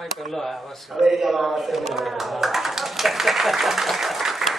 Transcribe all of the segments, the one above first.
અમેરિકામાં પહેલો આ વર્ષ અમેરિકામાં આ વર્ષે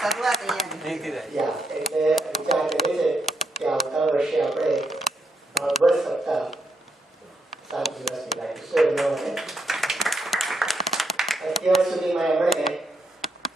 શરૂઆત અહીંયાની. અહીંથી જાય યા એટલે વિચાર કરીએ છે કે આવતા વર્ષે આપણે ભાગવત સપ્તાહ સાત દિવસની રાખીશું એમનો અને અત્યાર સુધીમાં એમણે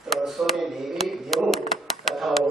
ત્રણસો ને નેવી નેવું કથાઓ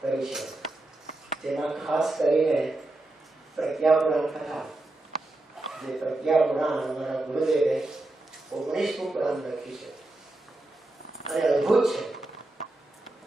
કરી છે જેમાં ખાસ કરીને પ્રજ્ઞાપુરાણ કથા જે પ્રજ્ઞાપુરાણ અમારા ગુરુદેવે ઓગણીસમું પુરાણ લખ્યું છે અને અદ્ભુત છે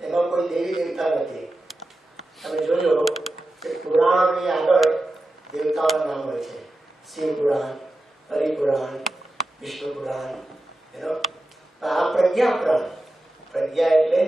એમાં કોઈ દેવી દેવતા નથી તમે જોયો કે પુરાણની આગળ દેવતાઓના નામ હોય છે. શિવ પુરાણ હરિપુરાણ વિષ્ણુ એનો આ પ્રજ્ઞા પુરાણ, પ્રજ્ઞા એટલે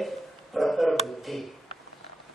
પ્રખર બુદ્ધિ,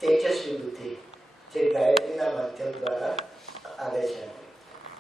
તેજસ્વી બુદ્ધિ, જે ગાયત્રીના માધ્યમ દ્વારા આવે છે.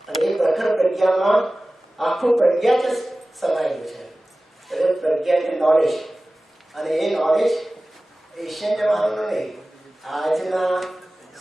અને એ પ્રખર પ્રજ્ઞામાં આખું પ્રજ્ઞા જ સમાયેલું છે. એટલે પ્રજ્ઞા એટલે નોલેજ અને એ નોલેજ એશિયન જમાનાનું નહીં, આજના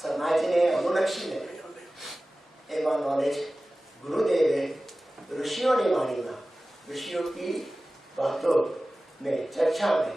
સમાજને અનુલક્ષીને एवं नॉलेज गुरुदेव ऋषियों ने मानी ना ऋषियों की बातों में चर्चा में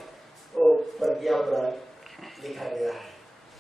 वो प्रज्ञा पुराण लिखा गया है,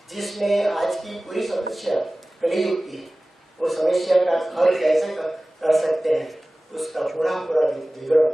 जिसमें आज की पूरी समस्या कलयुग की वो समस्या का हल कैसे कर सकते हैं, उसका पूरा पूरा विवरण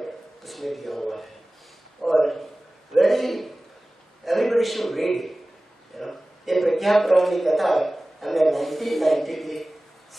उसमें दिया हुआ है। और वेरी एवरीबडी शुड रीड ये प्रज्ञा पुराण की कथा हमने नाइनटीन नाइनटी की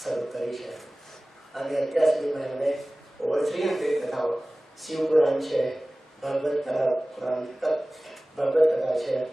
શરૂ કરી છે. અને અત્યાર સુધીમાં એમણે ઓવર થ્રી હંડ્રેડ કથાઓ શિવ પુરાણ છે ભગવત કથા પુરાણ ભગવત કથા છે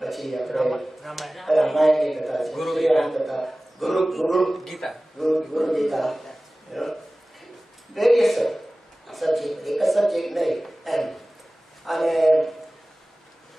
પછી આપણે રામાયણ. રામાયણની કથા છે ગુરુ કથા. ગુરુ ગુરુ ગીતા. ગુરુ ગુરુ ગીતા. વેરિયસ સબ્જેક્ટ એક જ સબ્જેક્ટ નહીં એમ. અને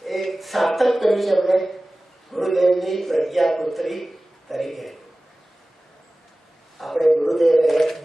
એક સાર્થક કર્યું છે એમણે ગુરુદેવની પ્રજ્ઞાપુત્રી તરીકે. આપણે ગુરુદેવે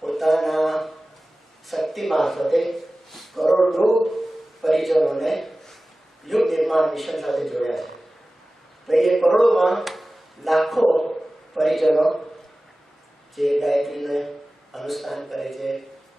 પોતાના શક્તિ મારફતે કરોડો પરિજનોને યુગ નિર્માણ મિશન સાથે જોડ્યા છે. તો એ કરોડોમાં લાખો પરિજનો જે ગાયત્રીને અનુષ્ઠાન કરે છે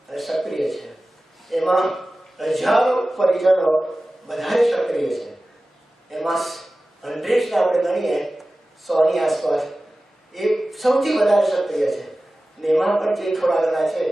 અને સક્રિય છે. એમાં હજારો પરિજનો વધારે સક્રિય છે. એમાં હંડ્રેડને આપણે ગણીએ, સોની આસપાસ એ સૌથી વધારે સક્રિય છે. ને એમાં પણ જે થોડા ઘણા છે,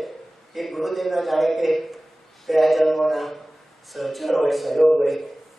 એ ગુરુદેવના જાણે કે કયા જન્મોના સહચર હોય, સહયોગ હોય,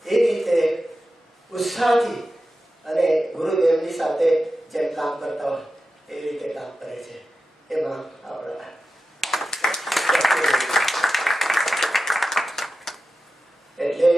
એ રીતે ઉત્સાહથી અને ગુરુદેવની સાથે જેમ કામ કરતા હોય, એ રીતે કામ કરે છે. એમાં આપણા એટલે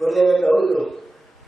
ગુરુદેવે કહ્યું હતું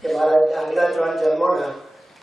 કે મારા આગલા ત્રણ જન્મોના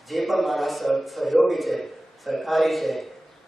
જે પણ મારા સહયોગી છે સરકારી છે,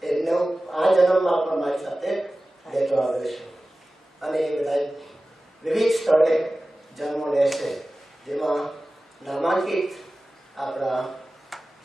એમને આ જન્મમાં પણ મારી સાથે લેતો આવ્યો છું. અને એ બધા વિવિધ સ્થળે જન્મો લેશે જેમાં નામાંકિત આપણા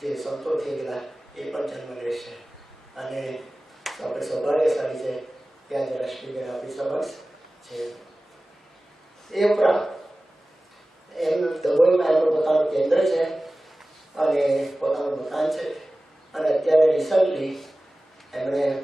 જે સંતો થઈ ગયેલા, એ પણ જન્મ લેશે અને આપણે સૌભાગ્યશાળી છે કે આજે રશ્મિબેન આપણી સમક્ષ છે. એ ઉપરાંત એમ દબોઈમાં એમનું પોતાનું કેન્દ્ર છે. અને પોતાનું મકાન છે. અને અત્યારે રિસન્ટલી એમણે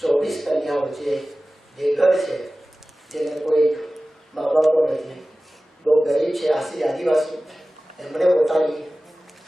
ચોવીસ કન્યાઓ જે ઘર છે જેને કોઈ મા બાપો નથી. બહુ ગરીબ છે આસી આદિવાસી. એમણે પોતાની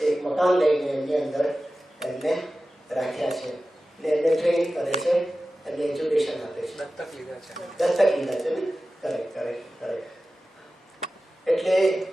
એક મકાન લઈને એમની અંદર એમને રાખ્યા છે. ને એમને ટ્રેન કરે છે એમને એજ્યુકેશન આપે છે. દત્તક લીધા છે. દત્તક લીધા છે ને કરેક્ટ કરેક્ટ કરેક્ટ એટલે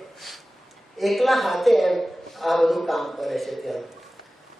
એકલા હાથે એમ આ બધું કામ કરે છે ત્યાં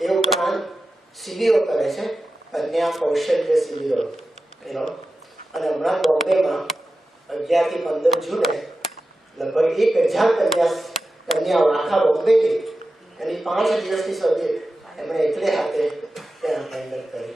એ ઉપરાંત શિબિરો કરે છે કન્યા કૌશલ્ય શિબિરો. એનો. અને હમણાં બોમ્બેમાં અગિયારથી પંદર જૂને લગભગ એક હજાર કન્યા કન્યાઓ આખા બોમ્બેની એની પાંચ દિવસથી સુધી એમણે એટલે હાથે ત્યાં હેન્ડલ કરી.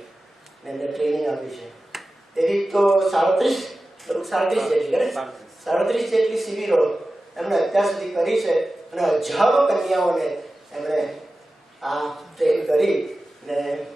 ને એમને ટ્રેનિંગ આપી છે. તેથી તો સાડત્રીસ સાડત્રીસ જેટલી સાડત્રીસ જેટલી શિબિરો એમણે અત્યાર સુધી કરી છે. અને હજારો કન્યાઓને એમણે આ ટ્રેન કરી ને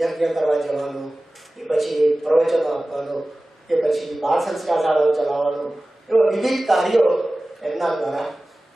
યજ્ઞ કરવા જવાનું કે પછી પ્રવચનો આપવાનું કે પછી બાળ સંસ્કાર શાળાઓ ચલાવવાનું, એવા વિવિધ કાર્યો એમના દ્વારા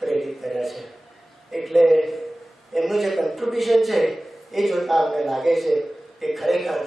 પ્રેરિત કર્યા છે. એટલે એમનું જે કન્ટ્રીબ્યુશન છે, એ જોતા અમને લાગે છે કે ખરેખર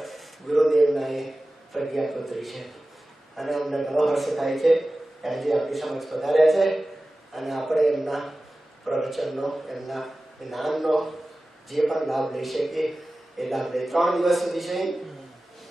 ગુરુદેવના એ પ્રજ્ઞાપુત્રી છે. અને અમને ઘણો હર્ષ થાય છે આજે આપણી સમક્ષ પધાર્યા છે અને આપણે એમના પ્રવચનનો એમના જ્ઞાનનો જે પણ લાભ લઈ શકે એ લાભ લે. ત્રણ દિવસ સુધી છે.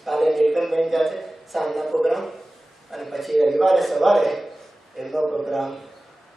કાલે બેન ત્યાં છે સાંજના પ્રોગ્રામ. અને પછી રવિવારે સવારે એમનો પ્રોગ્રામ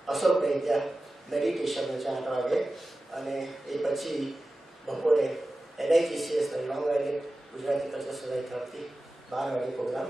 અશોક બેન ત્યાં મેડિટેશનનો છે આઠ વાગે. અને એ પછી બપોરે એનઆઈટીસીએસ ત્રણ વાગે ગુજરાતી કલ્ચર સોસાયટી તરફથી બાર વાગે પ્રોગ્રામ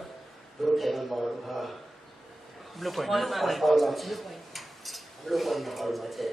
ગ્રુપ હેવન મોલ હા. Blue point. Blue point. Blue point હોલમાં છે.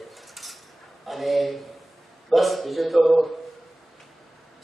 અને બસ બીજું તો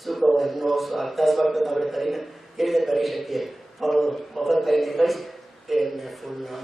શું કહું એમનો સ્વાગતા તો આપણે કરીને કેવી રીતે કરી શકીએ. પણ મફતભાઈને કહીશ કે એમને ફૂલના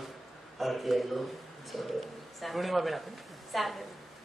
આરતી એમનું સ્વાગત પૂર્ણિમા બેન આપે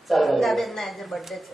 ચાલો ગીતાબેનના આજે birthday છે.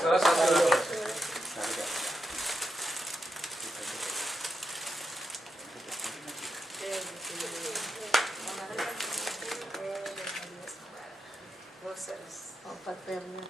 સરસ આશીર્વાદ છે. સરસ. મફત પ્રેમને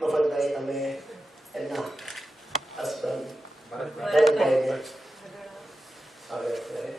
મફતભાઈ તમે એમના હસબન્ડ ભરતભાઈ. ભરતભાઈને સ્વાગત કરે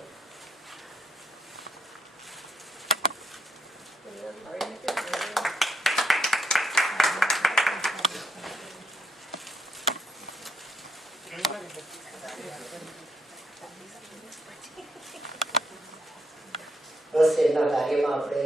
બસ એમના કાર્યમાં આપણે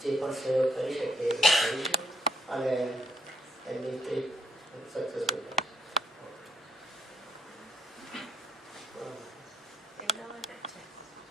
જે પણ સહયોગ કરી શકીએ એ કરીશું અને એમની ટ્રીપ સક્સેસફુલ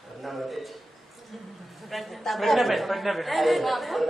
એમના માટે જ પ્રજ્ઞાબેન પ્રજ્ઞાબેન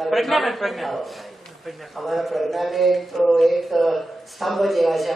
પ્રજ્ઞાબેન, પ્રજ્ઞા. હા. પ્રજ્ઞા અમારા પ્રજ્ઞાને તો એક સ્તંભ જેવા છે.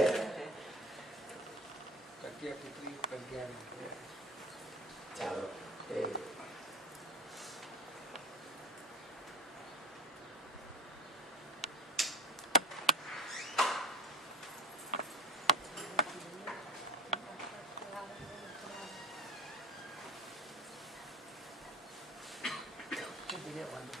одно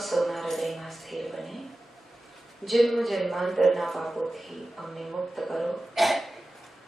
સૌના હૃદયમાં સ્થિર બને. જન્મ જન્માંતરના પાપોથી અમને મુક્ત કરો.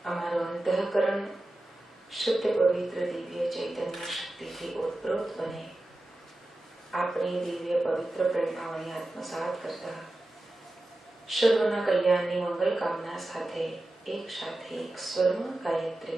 અમારું અંતઃકરણ શુદ્ધ પવિત્ર દિવ્ય ચૈતન્ય શક્તિથી ઓતપ્રોત બને. આપણી દિવ્ય પવિત્ર પ્રેરણાઓને આત્મસાત કરતા સર્વના કલ્યાણની મંગલ કામના સાથે એક સાથે એક સ્વર્મ ગાયત્રી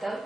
માતા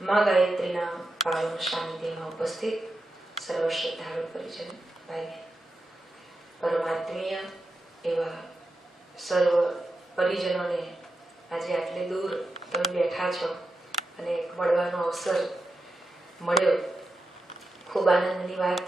મા ગાયત્રીના પાવન સાનિધ્યમાં ઉપસ્થિત સર્વ શ્રદ્ધાળુ પરિજન ભાઈ પરમાત્મીય એવા સર્વ પરિજનોને આજે આટલે દૂર તમે બેઠા છો અને મળવાનો અવસર મળ્યો ખૂબ આનંદની વાત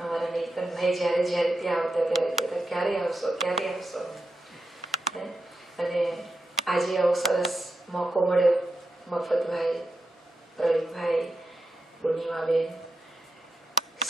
અમારા નીલકંઠભાઈ જ્યારે જ્યારે ત્યાં આવતા ત્યારે કહેતા ક્યારે આવશો ક્યારે આવશો? અને આજે આવો સરસ મોકો મળ્યો મફતભાઈ પ્રવીણભાઈ પૂર્ણિમાબેન.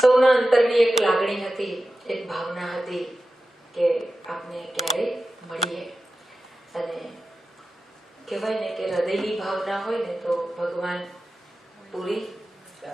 સૌના અંતરની એક લાગણી હતી, એક ભાવના હતી કે આપને ક્યારે મળીએ. અને કહેવાય ને કે હૃદયની ભાવના હોય ને તો ભગવાન પૂરી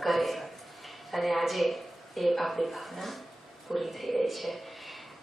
કરે. અને આજે એ આપણી ભાવના પૂરી થઈ રહી છે.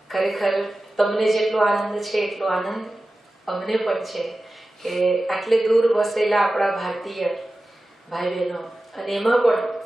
ખરેખર તમને જેટલો આનંદ છે, એટલો આનંદ અમને પણ છે. કે આટલે દૂર વસેલા આપણા ભારતીય ભાઈ બહેનો અને એમાં પણ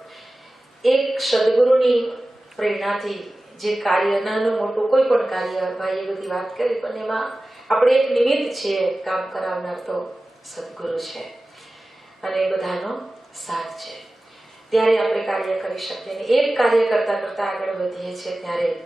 એક સદગુરુની પ્રેરણાથી જે કાર્ય, નાનું મોટું કોઈ પણ કાર્ય, ભાઈએ બધી વાત કરી, પણ એમાં આપણે એક નિમિત્ત છીએ કામ કરાવનાર તો સદગુરુ છે. અને એ બધાનો સાથ છે. ત્યારે આપણે કાર્ય કરી શકીએ એક કાર્ય કરતા કરતા આગળ વધીએ છીએ, ત્યારે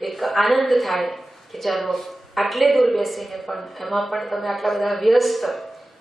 એક આનંદ થાય કે ચાલો આટલે દૂર બેસીને પણ એમાં પણ તમે આટલા બધા વ્યસ્ત,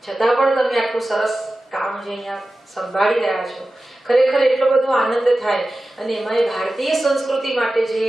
છતાં પણ તમે આટલું સરસ કામ જે અહીંયા સંભાળી રહ્યા છો, ખરેખર એટલો બધો આનંદ થાય. અને એમાં એ ભારતીય સંસ્કૃતિ માટે જે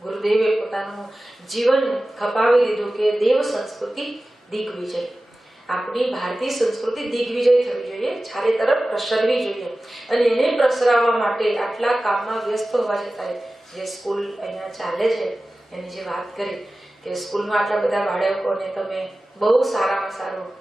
ગુરુદેવે પોતાનું જીવન ખપાવી દીધું કે દેવ સંસ્કૃતિ દિગ્વિજય. આપણી ભારતીય સંસ્કૃતિ દિગ્વિજય થવી જોઈએ, ચારે તરફ પ્રસરવી જોઈએ. અને એને પ્રસરાવવા માટે આટલા કામમાં વ્યસ્ત હોવા છતાંય જે સ્કૂલ અહીંયા ચાલે છે, એની જે વાત કરી કે સ્કૂલમાં આટલા બધા બાળકોને તમે બહુ સારામાં સારું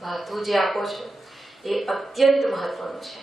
ભાથું જે આપો છો, એ અત્યંત મહત્વનું છે.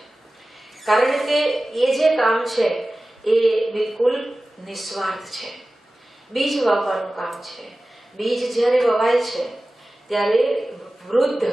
કારણ કે એ જે કામ છે, એ બિલકુલ નિસ્વાર્થ છે. બીજ વાવવાનું કામ છે. બીજ જ્યારે વવાય છે, ત્યારે વૃદ્ધ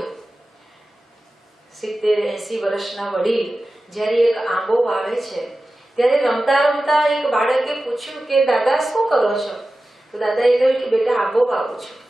સિત્તેર એસી વર્ષના વડીલ જ્યારે એક આંબો વાવે છે, ત્યારે રમતા રમતા એક બાળકે પૂછ્યું કે, દાદા, શું કરો છો? તો દાદાએ કહ્યું કે બેટા આંબો વાવું છું.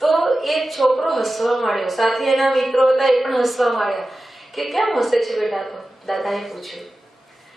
તો એ છોકરો હસવા માંડ્યો. સાથે એના મિત્રો હતા, એ પણ હસવા માંડ્યા. કે કેમ હસે છે બેટા તો? દાદાએ પૂછ્યું.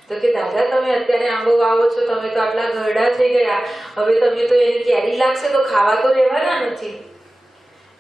તો કે, દાદા, તમે અત્યારે આંબો વાવો છો, તમે તો આટલા ઘરડા થઈ ગયા. હવે તમે તો એની કેરી લાગશે તો ખાવા તો રહેવાના નથી.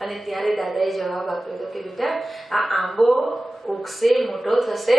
અને ત્યારે દાદાએ જવાબ આપ્યો હતો કે, બેટા, આ આંબો ઉગશે, મોટો થશે.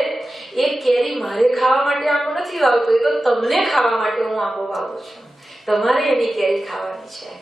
એ કેરી મારે ખાવા માટે આંબો નથી વાવતો. એ તો તમને ખાવા માટે હું આંબો વાવું છું. તમારે એની કેરી ખાવાની છે.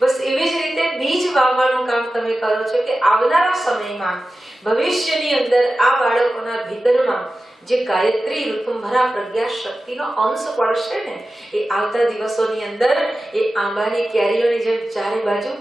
બસ એવી જ રીતે બીજ વાવવાનું કામ તમે કરો છો કે આવનારા સમયમાં ભવિષ્યની અંદર આ બાળકોના ભીતરમાં જે ગાયત્રી ઋતુંભરા પ્રજ્ઞા શક્તિનો અંશ પડશે ને, એ આવતા દિવસોની અંદર એ આંબાની કેરીઓની જેમ ચારે બાજુ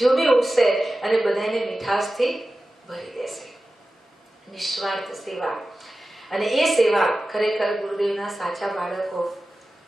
ઝૂમી ઉઠશે અને બધાને મીઠાશથી ભરી દેશે. નિસ્વાર્થ સેવા. અને એ સેવા ખરેખર ગુરુદેવના સાચા બાળકો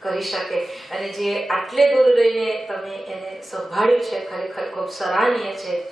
કરી શકે. અને જે આટલે દૂર રહીને તમે એને સંભાળ્યું છે, ખરેખર ખૂબ સરાહનીય છે.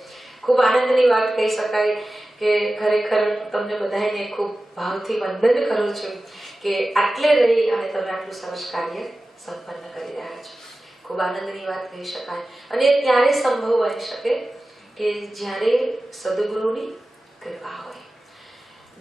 ખૂબ આનંદની વાત કહી શકાય કે ખરેખર તમને બધાને ખૂબ ભાવથી વંદન કરું છું કે આટલે રહી અને તમે આટલું સરસ કાર્ય સંપન્ન કરી રહ્યા છો. ખૂબ આનંદની વાત કહી શકાય. અને એ ત્યારે સંભવ બની શકે કે જ્યારે સદગુરુની કૃપા હોય.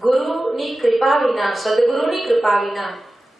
ગુરુની કૃપા વિના, સદગુરુની કૃપા વિના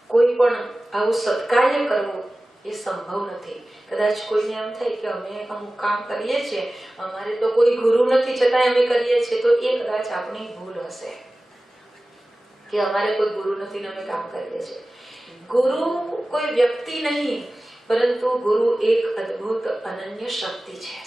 કોઈ પણ આવું સત્કાર્ય કરવું એ સંભવ નથી. કદાચ કોઈને એમ થાય કે અમે અમુક કામ કરીએ છીએ, અમારે તો કોઈ ગુરુ નથી છતાં અમે કરીએ છીએ, તો એ કદાચ આપણી ભૂલ હશે. કે અમારે કોઈ ગુરુ નથી અમે કામ કરીએ છીએ. ગુરુ કોઈ વ્યક્તિ નહીં, પરંતુ ગુરુ એક અદ્ભુત અનન્ય શક્તિ છે.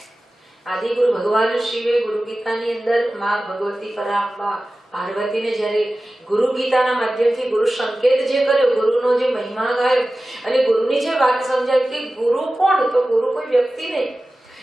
આદિગુરુ ભગવાન શિવે ગુરુ ગીતાની અંદરમાં ભગવતી પરાંબા પાર્વતીને જ્યારે ગુરુ ગીતાના માધ્યમથી ગુરુ સંકેત જે કર્યો, ગુરુનો જે મહિમા ગાયો અને ગુરુની જે વાત સમજાવી કે ગુરુ કોણ? તો ગુરુ કોઈ વ્યક્તિ નહીં.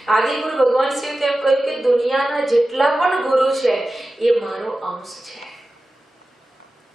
આદિગુરુ ભગવાન શિવ તેમ કહ્યું કે દુનિયાના જેટલા પણ ગુરુ છે, એ મારો અંશ છે.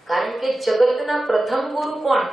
કારણ કે જગતના પ્રથમ ગુરુ કોણ?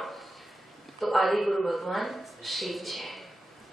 તો આદિગુરુ ભગવાન શિવ છે.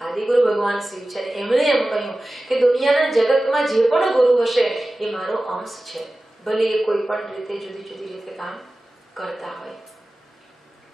આદિગુરુ ભગવાન શિવ છે. એમણે એમ કહ્યું કે દુનિયાના જગતમાં જે પણ ગુરુ હશે, એ મારો અંશ છે. ભલે એ કોઈ પણ રીતે જુદી જુદી રીતે કામ કરતા હોય.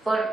પણ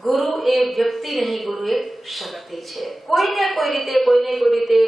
ગુરુ એ વ્યક્તિ નહીં, ગુરુ એ શક્તિ છે. કોઈને કોઈ રીતે, કોઈને કોઈ રીતે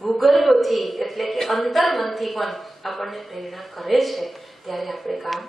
ભૂગર્ભથી એટલે કે અંતર્મનથી પણ આપણને પ્રેરણા કરે છે, ત્યારે આપણે કામ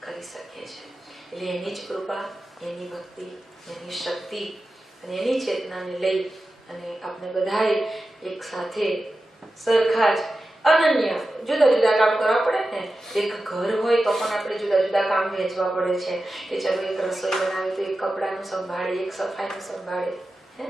કરી શકીએ છીએ. એટલે એની જ કૃપા, એની ભક્તિ, એની શક્તિ અને એની ચેતનાને લઈ અને આપણે બધાએ એક સાથે સરખા જ અનન્ય. જુદા જુદા કામ કરવા પડે ને. એક ઘર હોય તો પણ આપણે જુદા જુદા કામ વહેંચવા પડે છે. કે ચલો એક રસોઈ બનાવી તો એક કપડાનું સંભાળે, એક સફાઈનું સંભાળે, હે.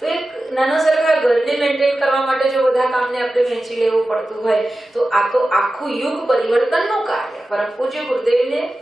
તો એક નાના સરખા ઘરને મેન્ટેન કરવા માટે જો બધા કામને આપણે વહેંચી લેવું પડતું હોય, તો આ તો આખું યુગ પરિવર્તનનું કાર્ય. પરમ પૂજ્ય ગુરુદેવને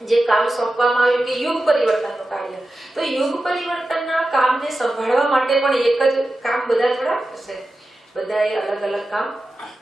જે કામ સોંપવામાં આવ્યું કે યુગ પરિવર્તનનું કાર્ય. તો યુગ પરિવર્તનના કામને સંભાળવા માટે પણ એક જ કામ બધા થોડા હશે બધાએ અલગ અલગ કામ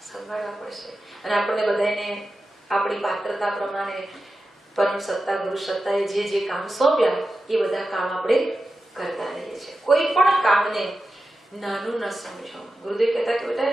સંભાળવા પડશે. અને આપણને બધાને આપણી પાત્રતા પ્રમાણે પરમ સત્તા, ગુરુ સત્તાએ જે જે કામ સોંપ્યા, એ બધા કામ આપણે કરતા રહીએ છીએ. કોઈ પણ કામને નાનું ન સમજો ગુરુદેવ કહેતા કે બેટા,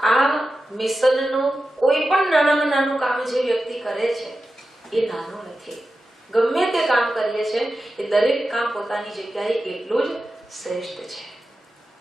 આ મિશનનું કોઈ પણ નાનામાં નાનું કામ જે વ્યક્તિ કરે છે, એ નાનું નથી. ગમે તે કામ કરીએ છીએ એ દરેક કામ પોતાની જગ્યાએ એટલું જ શ્રેષ્ઠ છે.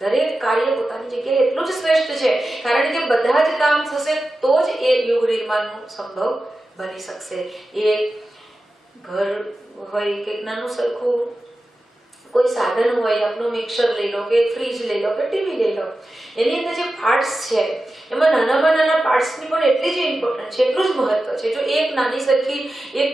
દરેક કાર્ય પોતાની જગ્યાએ એટલું જ શ્રેષ્ઠ છે. કારણ કે બધા જ કામ થશે તો જ એ યુગ નિર્માણનું સંભવ બની શકશે. એ ઘર હોય કે નાનું સરખું કોઈ સાધન હોય આપણું મિક્સર લઈ લો કે ફ્રીજ લઈ લો કે ટીવી લઈ લો, એની અંદર જે પાર્ટ્સ છે, એમાં નાનામાં નાના પાર્ટ્સની પણ એટલી જ ઇમ્પોર્ટન્ટ છે, એટલું જ મહત્વ છે. જો એક નાની સરખી, એક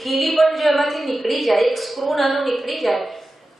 ખીલી પણ જો એમાંથી નીકળી જાય, એક સ્ક્રૂ નાનું નીકળી જાય,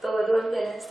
તો બધું અનબેલેન્સ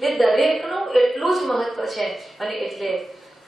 એટલે દરેકનું એટલું જ મહત્વ છે. અને એટલે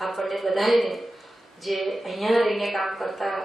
આપણને બધાને જે અહીંયા રહીને કામ કરતા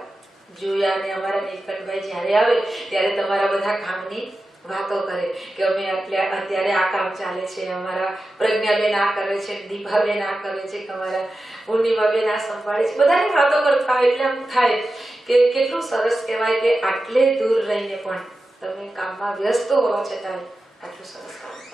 જોયા અને અમારા નીલકંઠભાઈ જ્યારે આવે, ત્યારે તમારા બધા કામની વાતો કરે કે અમે એટલે અત્યારે આ કામ ચાલે છે, અમારા પ્રજ્ઞાબેન આ કરે છે દીપાબેન આ કરે છે અમારા પૂર્ણિમાબેન આ સંભાળે છે. બધાની વાતો કરતા હોય એટલે આમ થાય કે કેટલું સરસ કહેવાય કે આટલે દૂર રહીને પણ તમે કામમાં વ્યસ્ત હોવા છતાં આટલું સરસ કામ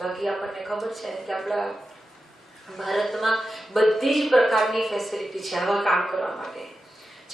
બાકી આપણને ખબર છે કે આપણા ભારતમાં બધી જ પ્રકારની ફેસિલિટી છે આવા કામ કરવા માટે.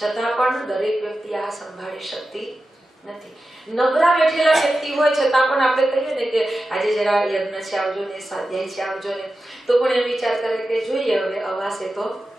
છતાં પણ દરેક વ્યક્તિ આ સંભાળી શકતી નથી. નબળા બેઠેલા વ્યક્તિ હોય છતાં પણ આપણે કહીએ ને કે આજે જરા યજ્ઞ છે, આવજો ને સ્વાધ્યાય છે, આવજો ને. તો પણ એમ વિચાર કરે કે જોઈએ હવે અવાસે તો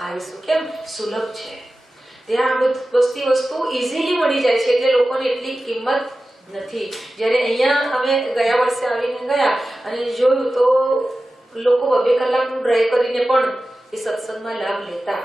આવીશું. કેમ? સુલભ છે. ત્યાં આ બધી વસ્તુ ઇઝીલી મળી જાય છે. એટલે લોકોને એટલી કિંમત નથી. જ્યારે અહીંયા અમે ગયા વર્ષે આવીને ગયા અને જોયું તો લોકો બબે કલાકનું ડ્રાઈવ કરીને પણ એ સત્સંગમાં લાભ લેતા.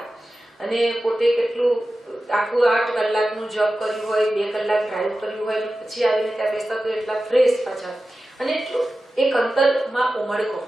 અને પોતે કેટલું આખું આઠ કલાકનું જોબ કર્યું હોય, બે કલાક ડ્રાઈવ કર્યું હોય, પછી આવીને ત્યાં બેસતા તો એટલા ફ્રેશ પાછા. અને એટલું એક અંતરમાં ઉમળકો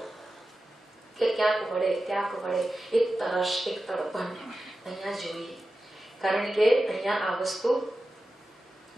કે ક્યાંક વળે ક્યાંક વળે. એક તરસ, એક તડપણ અહીંયા જોઈએ. કારણ કે અહીંયા આ વસ્તુ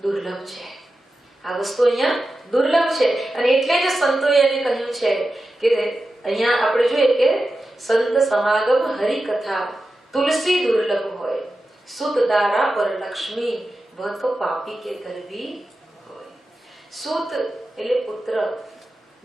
દુર્લભ છે. આ વસ્તુ અહીંયા દુર્લભ છે. અને એટલે જ સંતોએ એને કહ્યું છે કે અહીંયા આપણે જોઈએ કે સંત સમાગમ હરિકથા તુલસી દુર્લભ હોય, સુત દારા પર લક્ષ્મી વહ પાપી કે કરવી હોય. સુત એટલે પુત્ર,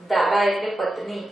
દારા એટલે પત્ની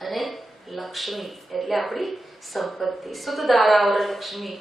અને લક્ષ્મી એટલે આપણી સંપત્તિ. સુત દારા ઓર લક્ષ્મી.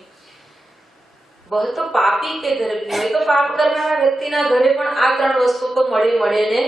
વહ તો પાપી કે ધર્મી હોય તો પાપ કરનારા વ્યક્તિના ઘરે પણ આ ત્રણ વસ્તુ તો મળે મળે ને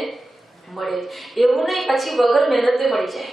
મળે. એવું નહીં, પછી વગર મહેનતે મળી જાય.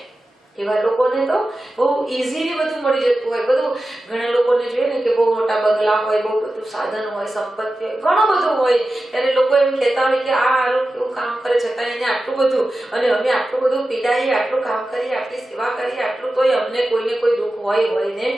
એવા લોકોને તો બહુ ઇઝીલી બધું મળી જતું હોય. બધું ઘણા લોકોને જોઈએ ને કે બહુ મોટા બંગલા હોય, બહુ બધું સાધન હોય, સંપત્તિ હોય, ઘણું બધું હોય. ત્યારે લોકો એમ કહેતા હોય કે આ હારું કેવું કામ કરે, છતાં એને આટલું બધું અને અમે આટલું બધું પીડાઈએ, આટલું કામ કરીએ, આટલી સેવા કરીએ, આટલું તોય અમને કોઈને કોઈ દુઃખ હોય હોય ને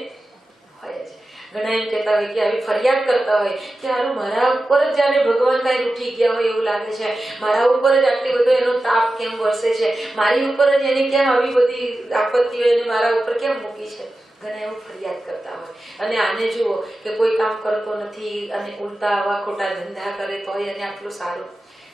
હોય જ. ઘણા એમ કહેતા હોય કે આવી ફરિયાદ કરતા હોય કે હારું, મારા ઉપર જ જાણે ભગવાન કાંઈ રૂઠી ગયા હોય એવું લાગે છે. મારા ઉપર જ આટલી બધો એનો તાપ કેમ વરસે છે? મારી ઉપર જ એને કેમ આવી બધી આપત્તિઓ એને મારા ઉપર કેમ મૂકી છે? ઘણા એવું ફરિયાદ કરતા હોય. અને આને જુઓ કે કોઈ કામ કરતો નથી અને ઉલટા આવા ખોટા ધંધા કરે તોય એને આટલું સારું.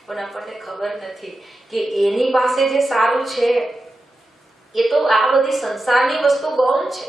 પણ આપણને ખબર નથી કે એની પાસે જે સારું છે, એ તો આ બધી સંસારની વસ્તુ ગૌણ છે.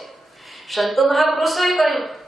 સંતો મહાપુરુષોએ કહ્યું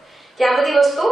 આ બધી વસ્તુ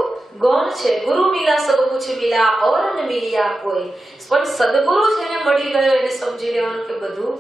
ગૌણ છે. ગુરુ મિલા સબ કુછ મિલા ઓર ન મિલિયા કોઈ. પણ સદગુરુ જેને મળી ગયો એને સમજી લેવાનું કે બધું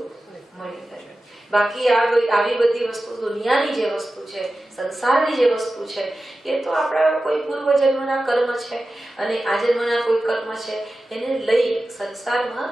મળી ગયું બાકી આ આવી બધી વસ્તુ દુનિયાની જે વસ્તુ છે, સંસારની જે વસ્તુ છે, એ તો આપણા કોઈ પૂર્વ જન્મના કર્મ છે અને આ જન્મના કોઈ કર્મ છે, એને લઈ સંસારમાં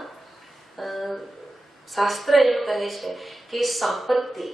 શાસ્ત્ર એમ કહે છે કે સંપત્તિ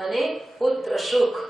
અને પુત્ર સુખ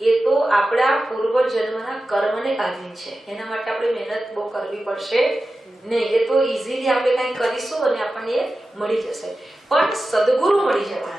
એ તો આપણા પૂર્વ જન્મના કર્મને આધીન છે. એના માટે આપણે મહેનત બહુ કરવી પડશે નહીં. એ તો ઇઝીલી આપણે કંઈ કરીશું અને આપણને એ મળી જશે. પણ સદગુરુ મળી જવા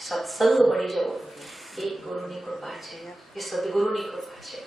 સત્સંગ મળી જવો એ ગુરુની કૃપા છે. એ સદગુરુની કૃપા છે.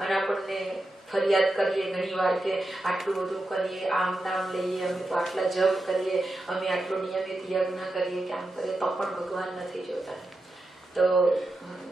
અને આપણને ફરિયાદ કરીએ ઘણી વાર કે આટલું બધું કરીએ, આમ નામ લઈએ, અમે તો આટલા જપ કરીએ, અમે આટલું નિયમિત યજ્ઞ કરીએ, કે આમ કરીએ, તો પણ ભગવાન નથી જોતા. તો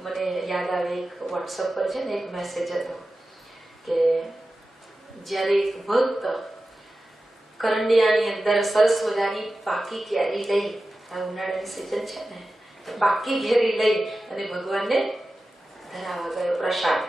મને યાદ આવે એક વોટ્સઅપ પર છે ને એક મેસેજ હતો કે જ્યારે એક ભક્ત કરંડિયાની અંદર સરસ મજાની પાકી કેરી લઈ, આ ઉનાળાની સિઝન છે ને પાકી કેરી લઈ અને ભગવાનને ધરાવા ગયો પ્રસાદ.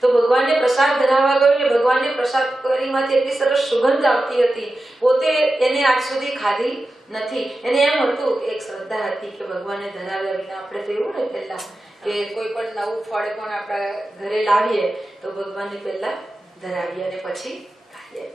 તો ભગવાનને પ્રસાદ ધરાવવા ગયો એટલે ભગવાનને પ્રસાદ કરીમાંથી એટલી સરસ સુગંધ આવતી હતી. પોતે એને આજ સુધી ખાધી નથી. એને એમ હતું કે એક શ્રદ્ધા હતી કે ભગવાનને ધરાવ્યા વિના આપણે તો એવું ને પહેલા કે કોઈ પણ નવું ફળ પણ આપણા ઘરે લાવીએ તો ભગવાનને પહેલા ધરાવીએ અને પછી ખાઈએ.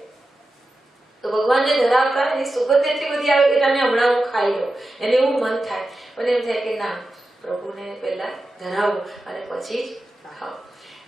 તો ભગવાનને ધરાવતા એની સુગંધ એટલી બધી આવે કે જાણે હમણાં હું ખાઈ લઉં. એને એવું મન થાય. મને એમ થાય કે ના પ્રભુને પહેલા ધરાવું અને પછી જ ખાવ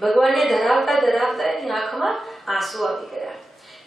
ભગવાનને ધરાવતા ધરાવતા એની આંખમાં આંસુ આવી ગયા.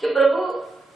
કે પ્રભુ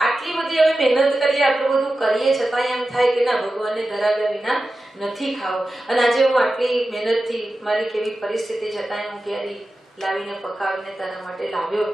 આટલી બધી અમે મહેનત કરીએ, આટલું બધું કરીએ છતાં એમ થાય કે ના, ભગવાનને ધરાવ્યા વિના નથી ખાવ. અને આજે હું આટલી મહેનતથી મારી કેવી પરિસ્થિતિ છતાં હું કેરી લાવીને, પકાવીને તારા માટે લાવ્યો.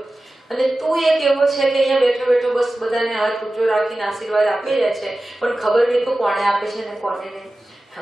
અને તું એક એવો છે કે અહીંયા બેઠો બેઠો બસ બધાને હાથ ઊંચો રાખીને આશીર્વાદ આપી રહ્યા છે. પણ ખબર નહીં તો કોણે આપે છે ને કોને નહીં.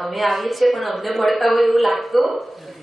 અમે આવીએ છીએ, પણ અમને મળતા હોય એવું લાગતું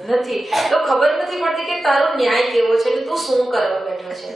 નથી. તો ખબર નથી પડતી કે તારો ન્યાય કેવો છે ને તું શું કરવા બેઠો છે?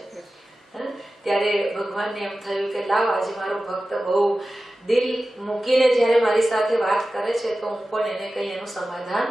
ત્યારે ભગવાનને એમ થયું કે લાવ, આજે મારો ભક્ત બહુ દિલ મૂકીને જ્યારે મારી સાથે વાત કરે છે, તો હું પણ એને કંઈ એનું સમાધાન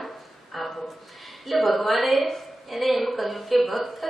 આપું. એટલે ભગવાને એને એમ કહ્યું કે, ભક્ત,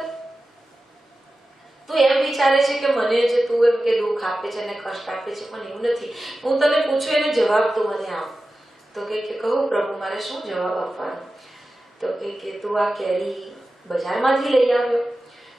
તું એમ વિચારે છે કે મને જે તું એમ કે દુઃખ આપે છે અને કષ્ટ આપે છે, પણ એવું નથી. હું તને પૂછું, એને જવાબ તું મને આપ. તો કે, કહું પ્રભુ, મારે શું જવાબ આપવાનો? તો કે, તું આ કેરી બજારમાંથી લઈ આવ્યો.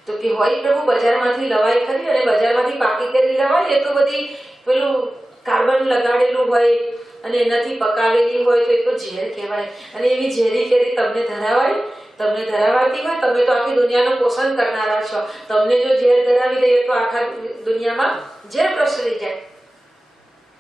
તો કે હોય પ્રભુ, બજારમાંથી લવાઈ કરી અને બજારમાંથી પાકી કેરી લવાય એ તો બધી પેલું કાર્બન લગાડેલું હોય અને એનાથી પકાવેલી હોય તો એ તો ઝેર કહેવાય. અને એવી ઝેરી કેરી તમને ધરાવાય? તમને ધરાવાતી હોય, તમે તો આખી દુનિયાનું પોષણ કરનારા છો. તમને જો ઝેર ધરાવી દઈએ તો આખા દુનિયામાં ઝેર પ્રસરી જાય.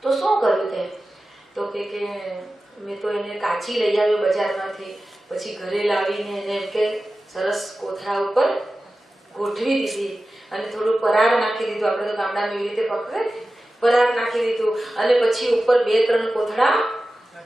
તો શું કર્યું તે? તો કે કે મેં તો એને કાચી લઈ આવ્યો બજારમાંથી. પછી ઘરે લાવીને એને એમ કે સરસ કોથળા ઉપર ગોઠવી દીધી અને થોડું પરાર નાખી દીધું. આપણે તો ગામડામાં એવી રીતે પકવે પરાર નાખી દીધું. અને પછી ઉપર બે, ત્રણ કોથળા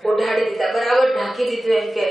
ઓઢાડી દીધા. બરાબર ઢાંકી દીધું એમ કે,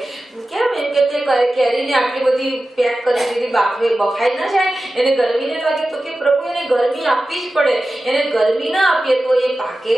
કેમ એમ કે તે કેરીને આટલી બધી પેક કરી દીધી, બાફે, બફાઈ ના જાય. એને ગરમી ને લાગે તો કે પ્રભુ, એને ગરમી આપવી જ પડે. એને ગરમી ના આપીએ તો એ પાકે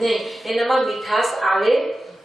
નહીં. એનામાં મીઠાશ આવે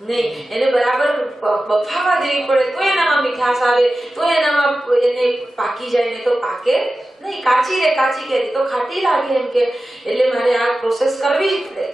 નહીં. એને બરાબર બફાવા દેવી પડે. તો એનામાં મીઠાશ આવે. તો એનામાં એને પાકી જાય. ને તો પાકે નહીં. કાચી રે, કાચી કેરી તો ખાટી લાગે એમ કે. એટલે મારે આ પ્રોસેસ કરવી જ પડે.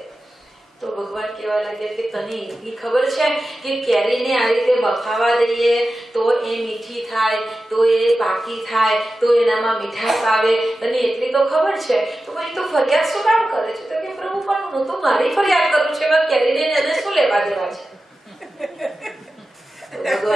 તો ભગવાન કહેવા લાગ્યા કે, તને એટલી ખબર છે કે કેરીને આ રીતે બફાવા દઈએ? તો એ મીઠી થાય, તો એ પાકી થાય, તો એનામાં મીઠાશ આવે. તને એટલી તો ખબર છે? તો પછી તો ફરિયાદ શું કામ કરે છે? તો કે, પ્રભુ, પણ હું તો મારી ફરિયાદ કરું છું. એમાં કેરીને એને શું લેવા દેવા છે?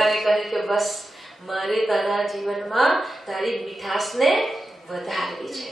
ભગવાને કહ્યું કે બસ, મારે તારા જીવનમાં તારી મીઠાશને વધારવી છે.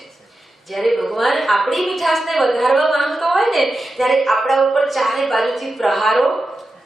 જ્યારે ભગવાન આપણી મીઠાશને વધારવા માંગતો હોય ને, ત્યારે આપણા ઉપર ચારે બાજુથી પ્રહારો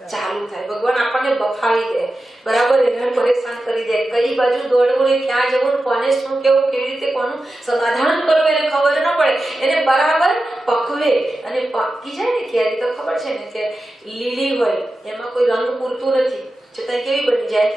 ચાલુ થાય. ભગવાન આપણને બફાવી દે. બરાબર એને પરેશાન કરી દે. કઈ બાજુ દોડવું ને ક્યાં જવું કોને શું કેવું, કેવી રીતે કોનું સમાધાન કરવું એને ખબર ન પડે. એને બરાબર પકવે અને પાકી જાય ને ક્યારે તો ખબર છે ને કે લીલી હોય, એમાં કોઈ રંગ પૂરતું નથી. છતાં કેવી બની જાય?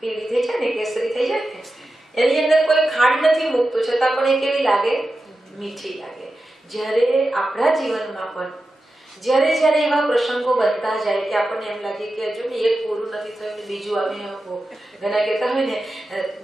પીળી થઈ જાય ને, કેસરી થઈ જાય? એની અંદર કોઈ ખાંડ નથી મૂકતું, છતાં પણ એ કેવી લાગે? મીઠી લાગે. જ્યારે આપણા જીવનમાં પણ, જ્યારે જ્યારે એવા પ્રસંગો બનતા જાય કે આપણને એમ લાગે કે હજુ ને એક પૂરું નથી થયું ને બીજું આવે ઘણા કહેતા હોય ને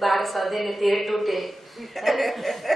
બાર સાધે ને તેર તૂટે.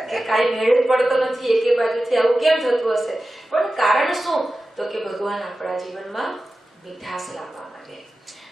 કે કાંઈ મેળ પડતો નથી, એકે બાજુથી આવું કેમ થતું હશે? પણ કારણ શું? તો કે ભગવાન આપણા જીવનમાં મીઠાશ લાવવા.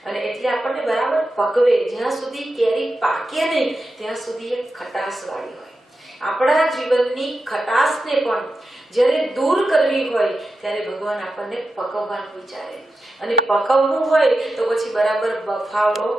અને એટલે આપણને બરાબર પકવે જ્યાં સુધી કેરી પાકે નહીં, ત્યાં સુધી એ ખટાશવાળી હોય. આપણા જીવનની ખટાશને પણ જ્યારે દૂર કરવી હોય, ત્યારે ભગવાન આપણને પકવવાનું વિચારે. અને પકવવું હોય તો પછી બરાબર બફાવો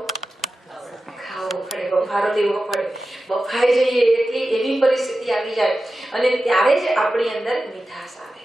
ખાવો પડે, બફારો દેવો પડે. બફાઈ જઈએ એટલે એવી પરિસ્થિતિ આવી જાય. અને ત્યારે જ આપણી અંદર મીઠાશ આવે.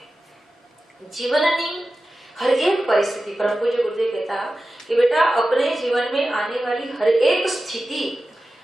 જીવનની હર એક પરિસ્થિતિ પરમ પૂજ્ય ગુરુદેવ કહેતા कि बेटा अपने जीवन में आने वाली हर एक स्थिति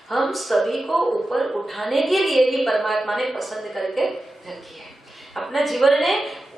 हम सभी को ऊपर उठाने के लिए ही परमात्मा ने पसंद करके रखी है अपना जीवन ने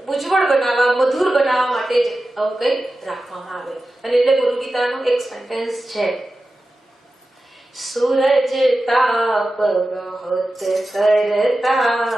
ઉજ્જવળ બનાવવા મધુર બનાવવા માટે જ આવું કંઈ રાખવામાં આવે અને એટલે ગુરુ ગીતાનું એક સેન્ટેન્સ છે सूरज ताप बहुत करता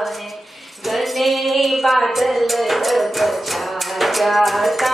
है घने बादल तब छा जाता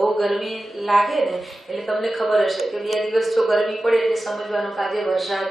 બહુ ગરમી લાગે ને, એટલે તમને ખબર હશે કે બે દિવસ જો ગરમી પડે એટલે સમજવાનું કે વરસાદ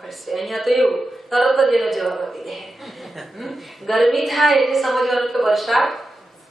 પડશે. અહીંયા તો એવું, તરત જ એનો જવાબ આપી દે. ગરમી થાય એટલે સમજવાનું કે વરસાદ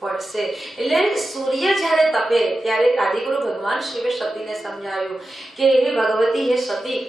પડશે. એટલે સૂર્ય જ્યારે તપે ત્યારે આદિગુરુ ભગવાન શિવે સતીને સમજાવ્યું કે હે ભગવતી, હે સતી,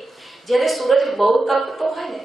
જ્યારે સૂરજ બહુ તપતો હોય ને,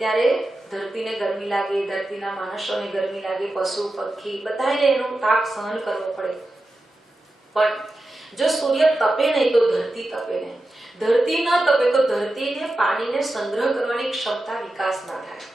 ત્યારે ધરતીને ગરમી લાગે, ધરતીના માણસોને ગરમી લાગે, પશુ પક્ષી બધાને એનો તાપ સહન કરવો પડે. પણ જો સૂર્ય તપે નહીં તો ધરતી તપે નહીં. ધરતી ન તપે તો ધરતીને પાણીને સંગ્રહ કરવાની ક્ષમતા વિકાસ ના થાય.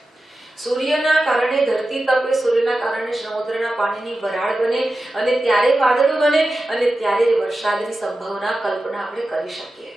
સૂર્યના કારણે ધરતી તપે, સૂર્યના કારણે સમુદ્રના પાણીની વરાળ બને અને ત્યારે વાદળો બને અને ત્યારે વરસાદની સંભાવના કલ્પના આપણે કરી શકીએ.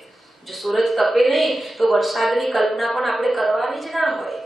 જો સૂરજ તપે નહીં તો વરસાદની કલ્પના પણ આપણે કરવાની જ ના હોય.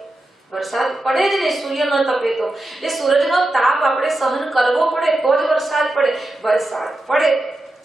વરસાદ પડે જ નહીં સૂર્ય ન તપે તો. એટલે સૂરજનો તાપ આપણે સહન કરવો પડે તો જ વરસાદ પડે. વરસાદ પડે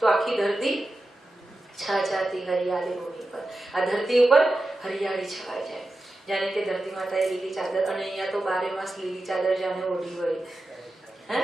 તો આખી ધરતી છાછાતી હરિયાળી ભૂમિ પર. આ ધરતી ઉપર હરિયાળી છવાઈ જાય. જાણે કે ધરતી માતાએ લીલી ચાદર અને અહીંયા તો બારે માસ લીલી ચાદર જાણે ઓઢી હોય હે?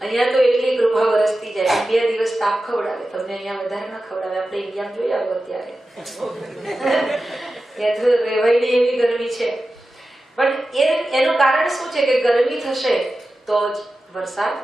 અહીંયા તો એટલી કૃપા વરસતી જાય બે દિવસ તાપ ખવડાવે. તમને અહીંયા વધારે ના ખવડાવે. આપણે ઇન્ડિયામાં જોઈ આવ્યો અત્યારે. ત્યાં તો રહેવાયની એવી ગરમી છે. પણ એ એનું કારણ શું છે કે ગરમી થશે, તો જ વરસાદ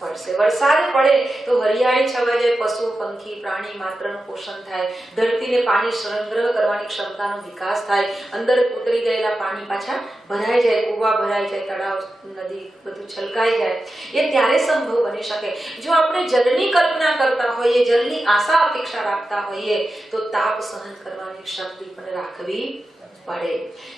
પડશે. વરસાદ પડે તો હરિયાળી છવાઈ જાય, પશુ, પંખી, પ્રાણી માત્રનું પોષણ થાય. ધરતીને પાણી સંગ્રહ કરવાની ક્ષમતાનો વિકાસ થાય. અંદર ઉતરી ગયેલા પાણી પાછા ભરાઈ જાય, કુવા ભરાઈ જાય, તળાવ, નદી બધું છલકાઈ જાય. એ ત્યારે સંભવ બની શકે. જો આપણે જલની કલ્પના કરતા હોઈએ, જલની આશા અપેક્ષા રાખતા હોઈએ, તો તાપ સહન કરવાની શક્તિ પણ રાખવી પડે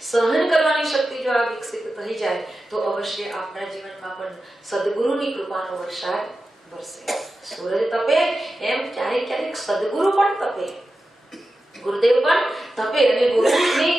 સહન કરવાની શક્તિ જો આ વિકસિત થઈ જાય, તો અવશ્ય આપણા જીવનમાં પણ સદગુરુની કૃપાનો વરસાદ વરસે. સૂરજ તપે એમ ક્યારેક ક્યારેક સદગુરુ પણ તપે. ગુરુદેવ પણ તપે અને ગુરુની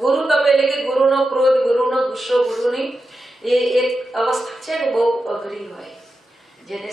ગુરુ તપે એટલે કે ગુરુનો ક્રોધ, ગુરુનો ગુસ્સો, ગુરુની એ એક અવસ્થા છે ને બહુ અઘરી હોય. જેને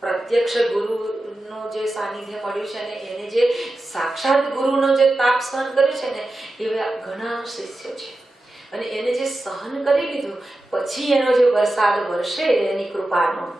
પ્રત્યક્ષ ગુરુનું જે સાનિધ્ય મળ્યું છે ને એને જે સાક્ષાત ગુરુનો જે તાપ સહન કર્યું છે ને, એવા ઘણા શિષ્યો છે. અને એને જે સહન કરી લીધું, પછી એનો જે વરસાદ વરસે એની કૃપાનો,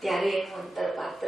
ત્યારે એનું અંતરપાત્ર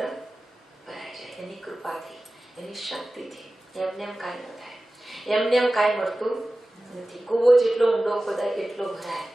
ભરાય છે એની કૃપાથી, એની શક્તિથી. એમને એમ કાંઈ ન થાય. એમને એમ કાંઈ મળતું નથી. કૂવો જેટલો ઊંડો ખોદાય, એટલો ભરાય.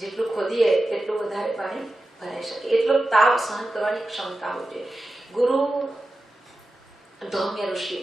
જેટલું ખોદીએ, એટલું વધારે પાણી ભરાઈ શકે. એટલો તાપ સહન કરવાની ક્ષમતા હોય છે ગુરુ ધૌમ્ય ઋષિ.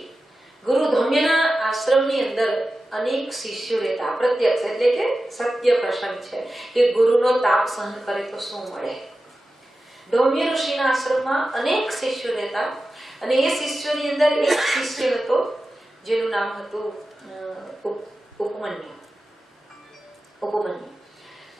ગુરુ ધૌમ્યના આશ્રમની અંદર અનેક શિષ્યો રહેતા. પ્રત્યક્ષ એટલે કે સત્ય પ્રસંગ છે. કે ગુરુનો તાપ સહન કરે તો શું મળે? ધૌમ્ય ઋષિના આશ્રમમાં અનેક શિષ્યો રહેતા અને એ શિષ્યોની અંદર એક શિષ્ય હતો, જેનું નામ હતું ઉપમન્યુ. ઉપમન્યુ.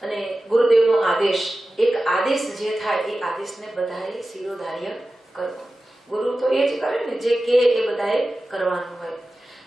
અને ગુરુદેવનો આદેશ, એક આદેશ જે થાય એ આદેશને બધાએ શિરોધાર્ય કરવો. ગુરુ તો એ જ કરે ને જે કે એ બધાએ કરવાનું હોય.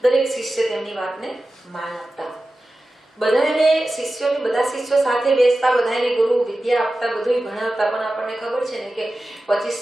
દરેક શિષ્ય તેમની વાતને માન આપતા બધાને શિષ્યોની બધા શિષ્યો સાથે બેસતા, બધાને ગુરુ વિદ્યા આપતા બધું ભણાવતા. પણ આપણને ખબર છે ને કે પચીસ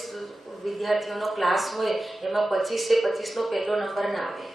વિદ્યાર્થીઓનો ક્લાસ હોય, એમાં પચીસે પચીસનો પહેલો નંબર ના આવે.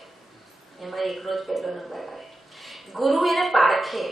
એમાં એકનો જ પહેલો નંબર આવે. ગુરુ એને પારખે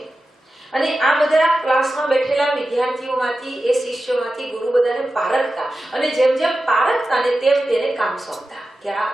અને આ બધા ક્લાસમાં બેઠેલા વિદ્યાર્થીઓમાંથી, એ શિષ્યોમાંથી ગુરુ બધાને પારખતા અને જેમ જેમ પારખતા ને તેમ તેને કામ સોંપતા કે આ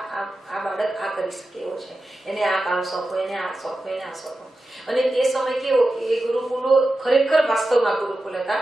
આ બાળક આ કરી શકે એવો છે. એને આ કામ સોંપો, એને આ સોંપો, એને આ સોંપો. અને તે સમય કેવો એ ગુરુકુલો ખરેખર વાસ્તવમાં ગુરુકુલ હતા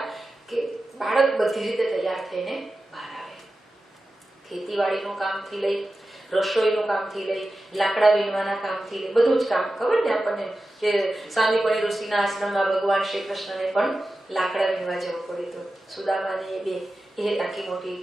કે બાળક બધી રીતે તૈયાર થઈને બહાર આવે. ખેતીવાડીનું કામથી લઈ રસોઈનું કામથી લઈ, લાકડા વીણવાના કામથી લઈ, બધું જ કામ. ખબર ને આપણને કે સાંદીપણી ઋષિના આશ્રમમાં ભગવાન શ્રી કૃષ્ણને પણ લાકડા વીણવા જવું પડ્યું હતું સુદામાની એ બે, એ આખી મોટી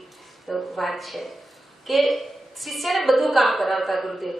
વાત છે. કે શિષ્યને બધું કામ કરાવતા ગુરુદેવ.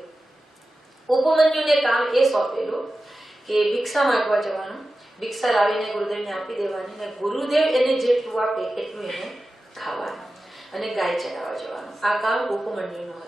ઉપમન્યુને કામ એ સોંપેલું કે ભિક્ષા માંગવા જવાનું. ભિક્ષા લાવીને ગુરુદેવને આપી દેવાની અને ગુરુદેવ એને જેટલું આપે એટલું એને ખાવાનું અને ગાય ચરાવવા જવાનું. આ કામ ઉપમન્યુનું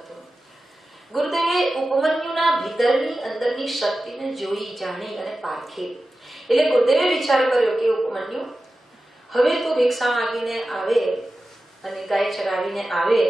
ગુરુદેવે ઉપમન્યુના ભીતરની અંદરની શક્તિને જોઈ, જાણી અને પારખી. એટલે ગુરુદેવે વિચાર કર્યો કે ઉપમન્યુ, હવે તું ભિક્ષા માંગીને આવે અને ગાય ચરાવીને આવે,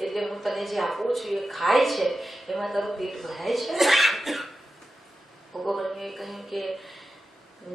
એટલે હું તને જે આપું છું એ ખાય છે, એમાં તારું પેટ ભરાય છે? ઉપમન્યુએ કહ્યું કે,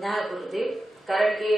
ના ગુરુદેવ, કારણ કે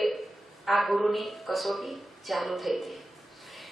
આ ગુરુની કસોટી ચાલુ થઈ હતી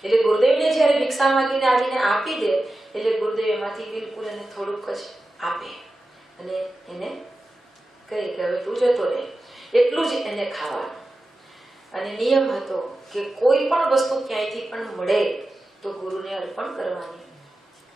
એટલે ગુરુદેવને જ્યારે ભિક્ષા માંગીને આવીને આપી દે એટલે ગુરુદેવ એમાંથી બિલકુલ એને થોડુંક જ આપે. અને એને કહે કે હવે તું જતો રહે. એટલું જ એને ખાવાનું. અને નિયમ હતો કે કોઈ પણ વસ્તુ ક્યાંયથી પણ મળે તો ગુરુને અર્પણ કરવાની.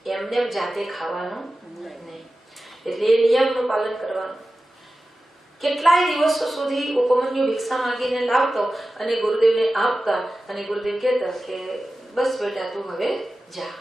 એમને જાતે ખાવાનું નહીં. એટલે એ નિયમનું પાલન કરવાનું. કેટલાય દિવસો સુધી ઉપમન્યુ ભિક્ષા માંગીને લાવતો અને ગુરુદેવને આપતા અને ગુરુદેવ કહેતા કે બસ બેટા તું હવે જા.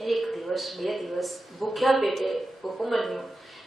એક દિવસ, બે દિવસ ભૂખ્યા પેટે ઉપમન્યુ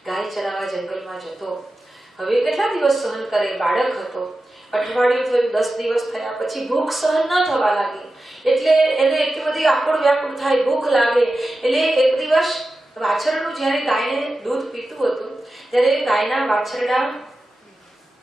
ગાય ચરાવવા જંગલમાં જતો. હવે કેટલા દિવસ સહન કરે? બાળક હતો. અઠવાડિયું થયું, દસ દિવસ થયા પછી ભૂખ સહન ન થવા લાગી. એટલે એને એટલી બધી આકુળ વ્યાકુળ થાય, ભૂખ લાગે. એટલે એક દિવસ વાછરડું જ્યારે ગાયને દૂધ પીતું હતું, ત્યારે ગાયના વાછરડા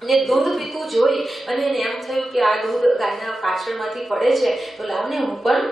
ને દૂધ પીતું જોઈ અને એને એમ થયું કે આ દૂધ ગાયના પાછળમાંથી પડે છે, તો લાવને હું પણ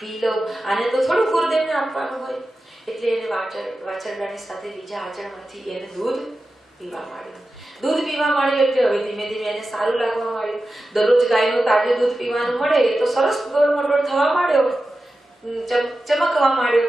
પી લઉં આને તો થોડું ગુરુદેવને આપવાનું હોય. એટલે એને વાચર વાછરડાની સાથે બીજા આચરણમાંથી એને દૂધ પીવા માંડ્યું. દૂધ પીવા માંડ્યું એટલે હવે ધીમે ધીમે એને સારું લાગવા માંડ્યું. દરરોજ ગાયનું તાજું દૂધ પીવાનું મળે તો સરસ ગોળ મોટો થવા માંડ્યો. ચમકવા માંડ્યો.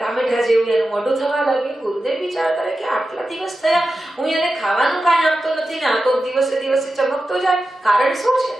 ટામેટા જેવું એનું મોઢું થવા લાગ્યું. ગુરુદેવ વિચાર કરે કે આટલા દિવસ થયા. હું એને ખાવાનું કાંઈ આપતો નથી ને આ તો દિવસે દિવસે ચમકતો જાય. કારણ શું છે?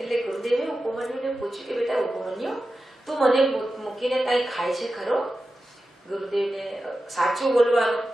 એટલે ગુરુદેવે ઉપમન્યુને પૂછ્યું કે, બેટા, ઉપમન્યુ તું મને મૂકીને કાંઈ ખાય છે ખરો? ગુરુદેવને સાચું બોલવાનું.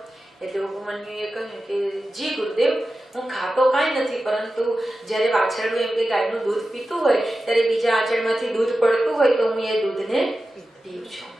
એટલે ઉપમન્યુએ કહ્યું કે, જી ગુરુદેવ, હું ખાતો કાંઈ નથી, પરંતુ જ્યારે વાછરડું એમ કે ગાયનું દૂધ પીતું હોય, ત્યારે બીજા આચરણમાંથી દૂધ પડતું હોય, તો હું એ દૂધને પીઉં છું.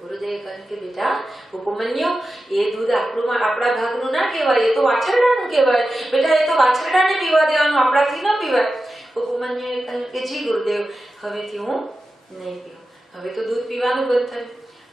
ગુરુદેવે કહ્યું કે, બેટા, ઉપમન્યુ, એ દૂધ આપણું આપણા ભાગનું ના કહેવાય, એ તો વાછરડાનું કહેવાય. બેટા, એ તો વાછરડાને પીવા દેવાનું, આપણાથી ન પીવાય. ઉપમન્યુએ કહ્યું કે, જી ગુરુદેવ, હવેથી હું નહીં પીવું. હવે તો દૂધ પીવાનું બંધ થયું.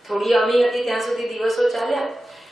થોડી અમી હતી ત્યાં સુધી દિવસો ચાલ્યા.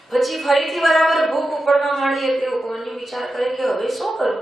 પછી ફરીથી બરાબર ભૂખ ઉપડવા માંડી એટલે ઉપવનની વિચાર કરે કે હવે શું કરું?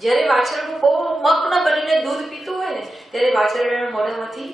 જ્યારે વાછરડું બહુ મગ્ન બનીને દૂધ પીતું હોય ને ત્યારે વાછરડાના મોઢામાંથી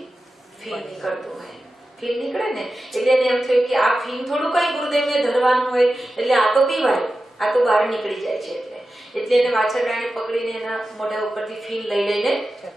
ફીણ નીકળતું હોય. ફીણ નીકળે ને એટલે એને એમ થયું કે આ ફીણ થોડું કઈ ગુરુદેવને ધરવાનું હોય એટલે આ તો પીવાય. આ તો બહાર નીકળી જાય છે એટલે. એટલે એને વાછરડાને પકડીને એના મોઢા ઉપરથી ફીણ લઈ લઈને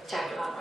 ચાટવા માંડ્યો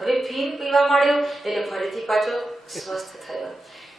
હવે ફીન પીવા માંડ્યો એટલે ફરીથી પાછો સ્વસ્થ થયો.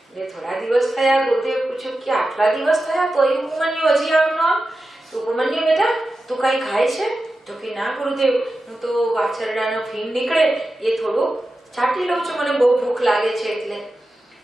એટલે થોડા દિવસ થયા ગુરુદેવ પૂછ્યું કે આટલા દિવસ થયા તો એ ઉપમન્યુ હજી આમ તો ઉપમન્યુ, બેટા, તું કઈ ખાય છે? તો કે ના, ગુરુદેવ, હું તો વાછરડાનો ફીણ નીકળે, એ થોડું ચાટી લઉં છું, મને બહુ ભૂખ લાગે છે એટલે.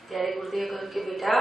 ત્યારે ગુરુદેવે કહ્યું કે, બેટા,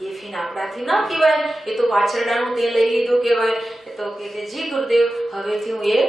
એ ફીણ આપણાથી ન પીવાય, એ તો વાછરડાનું તે લઈ લીધું કહેવાય. તો કે જી, ગુરુદેવ, હવેથી હું એ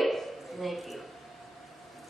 નહીં પીવું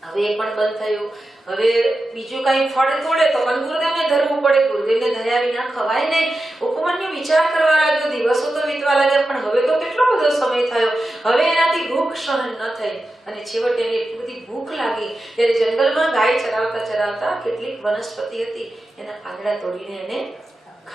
હવે એ પણ બંધ થયું. હવે બીજું કઈ ફળ તોડે તો પણ ગુરુદેવને ધરવું પડે. ગુરુદેવને ધર્યા વિના ખવાય નહીં. ઉપમન્યુ વિચાર કરવા લાગ્યો, દિવસો તો વીતવા લાગ્યા, પણ હવે તો કેટલો બધો સમય થયો. હવે એનાથી ભૂખ સહન ન થઈ. અને છેવટે એને એટલી બધી ભૂખ લાગી ત્યારે જંગલમાં ગાય ચરાવતા ચરાવતા કેટલીક વનસ્પતિ હતી. એના પાંદડા તોડીને એને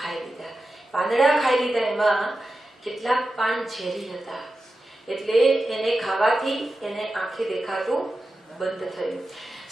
ખાઈ લીધા. પાંદડા ખાઈ લીધા એમાં કેટલાક પાન ઝેરી હતા. એટલે એને ખાવાથી એને આંખે દેખાતું બંધ થયું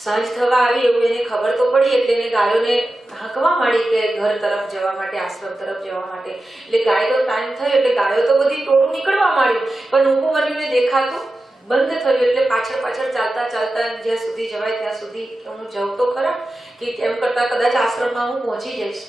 સાંજ થવા આવી એવું એને ખબર તો પડી એટલે એને ગાયોને હાંકવા માંડી કે ઘર તરફ જવા માટે, આશ્રમ તરફ જવા માટે. એટલે ગાયનો ટાઈમ થયો એટલે ગાયો તો બધી ટોળું નીકળવા માંડ્યું. પણ ઉપમન્યુને દેખાતું બંધ થયું એટલે પાછળ પાછળ ચાલતા ચાલતા જ્યાં સુધી જવાય ત્યાં સુધી હું જાઉં તો ખરા કે એમ કરતા કદાચ આશ્રમમાં હું પહોંચી જઈશ.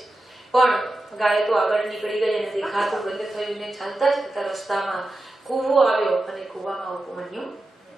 પણ ગાય તો આગળ નીકળી ગઈ અને દેખાતું બંધ થયું ને ચાલતા ચાલતા રસ્તામાં કૂવો આવ્યો અને કૂવામાં ઉપમન્યુ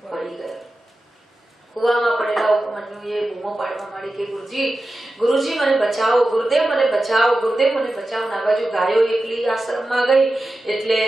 પડી ગયો. કૂવામાં પડેલા ઉપમન્યુએ બૂમો પાડવા માંડી કે, ગુરુજી ગુરુજી, મને બચાવો, ગુરુદેવ, મને બચાવો, ગુરુદેવ, મને બચાવો. ને બાજુ ગાયો એકલી આશ્રમમાં ગઈ એટલે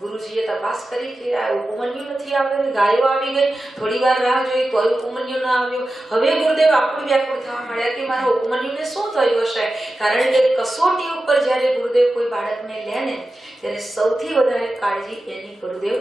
ગુરુજીએ તપાસ કરી કે આ ઉપમન્યુ નથી આવ્યો ગાયો આવી ગઈ. થોડી વાર રાહ જોઈ, તોય ઉપમન્યુ ના આવ્યો. હવે ગુરુદેવ આપણું વ્યાકુળ થવા માંડ્યા કે, મારા ઉપમન્યુને શું થયું હશે? કારણ કે કસોટી ઉપર જ્યારે ગુરુદેવ કોઈ બાળકને લે ને, ત્યારે સૌથી વધારે કાળજી એની ગુરુદેવ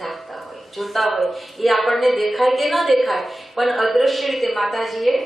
રાખતા જોતા હોય, એ આપણને દેખાય કે ન દેખાય. પણ અદ્રશ્ય રીતે માતાજીએ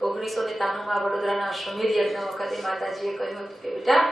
ઓગણીસો ને તાણુમાં વડોદરાના અશ્વમેધ યજ્ઞ વખતે માતાજીએ કહ્યું હતું કે, બેટા,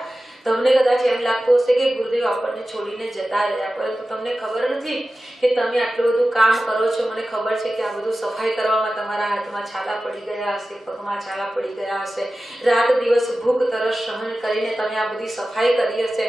તમને કદાચ એમ લાગતું હશે કે ગુરુદેવ આપણને છોડીને જતા રહ્યા, પરંતુ તમને ખબર નથી કે તમે આટલું બધું કામ કરો છો. મને ખબર છે કે આ બધું સફાઈ કરવામાં તમારા હાથમાં છાલા પડી ગયા હશે, પગમાં છાલા પડી ગયા હશે. રાત દિવસ ભૂખ તરસ સહન કરીને તમે આ બધી સફાઈ કરી હશે.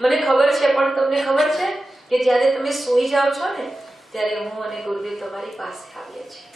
મને ખબર છે, પણ તમને ખબર છે? કે જ્યારે તમે સૂઈ જાઓ છો ને, ત્યારે હું અને ગુરુદેવ તમારી પાસે આવીએ છીએ.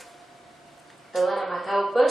તમારા માથા ઉપર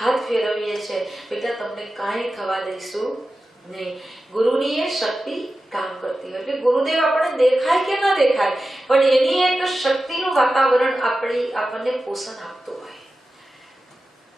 હાથ ફેરવીએ છે બેટા, તમને કાંઈ થવા દઈશું નહીં. ગુરુની એ શક્તિ કામ કરતી હોય. એટલે ગુરુદેવ આપણને દેખાય કે ન દેખાય, પણ એની એક શક્તિનું વાતાવરણ આપણી, આપણને પોષણ આપતું હોય.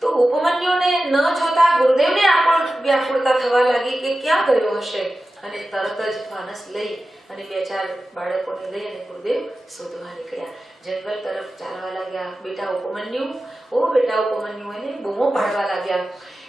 તો ઉપમન્યુને ન જોતા ગુરુદેવને આપણ વ્યાકુળતા થવા લાગી કે ક્યાં ગયો હશે? અને તરત જ માનસ લઈ અને બે ચાર બાળકોને લઈ અને ગુરુદેવ શોધવા નીકળ્યા. જંગલ તરફ ચાલવા લાગ્યા. બેટા ઉપમન્યુ ઓ બેટા ઉપમન્યુ એને બૂમો પાડવા લાગ્યા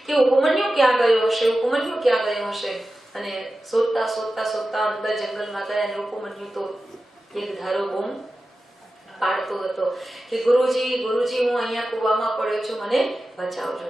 કે ઉપમન્યુ ક્યાં ગયો હશે? ઉપમન્યુ ક્યાં ગયો હશે? અને શોધતા શોધતા શોધતા અંદર જંગલમાં ગયા અને ઉપમન્યુ તો એક ધારો બૂમ પાડતો હતો કે ગુરુજી ગુરુજી, હું અહીંયા કુવામાં પડ્યો છું, મને બચાવજો.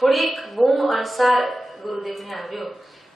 થોડીક બૂમ અણસાર ગુરુદેવને આવ્યો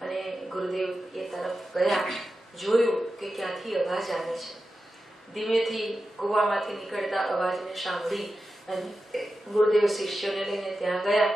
અને ગુરુદેવ એ તરફ ગયા. જોયું કે ક્યાંથી અવાજ આવે છે. ધીમેથી કૂવામાંથી નીકળતા અવાજને સાંભળી અને ગુરુદેવ શિષ્યોને લઈને ત્યાં ગયા.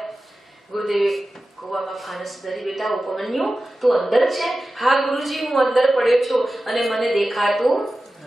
ગુરુદેવે કૂવામાં ફાનસ ધરી બેટા, ઉપમન્યુ, તું અંદર છે? હા, ગુરુજી, હું અંદર પડ્યો છું અને મને દેખાતું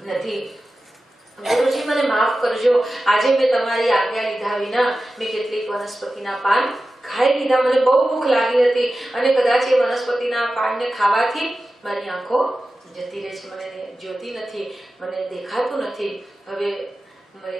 નથી. ગુરુજી, મને માફ કરજો. આજે મેં તમારી આજ્ઞા લીધા વિના મેં કેટલીક વનસ્પતિના પાન ખાઈ લીધા. મને બહુ ભૂખ લાગી હતી અને કદાચ એ વનસ્પતિના પાનને ખાવાથી મારી આંખો જતી રહે છે, મને જોતી નથી, મને દેખાતું નથી. હવે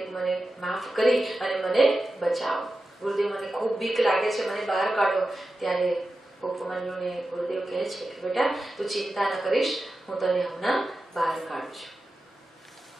મને- માફ કરી અને મને બચાવો. ગુરુદેવ, મને ખૂબ બીક લાગે છે, મને બહાર કાઢો. ત્યારે ઉપમન્યુને ગુરુદેવ કહે છે કે, બેટા, તું ચિંતા ન કરીશ, હું તને હમણાં બહાર કાઢું છું.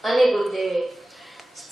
અને ગુરુદેવે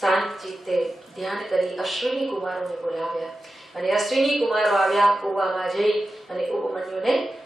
શાંત ચિત્તે ધ્યાન કરી અશ્વિની કુમારોને બોલાવ્યા. અને અશ્વિની કુમારો આવ્યા, કુવામાં જઈ અને ઉપમન્યુને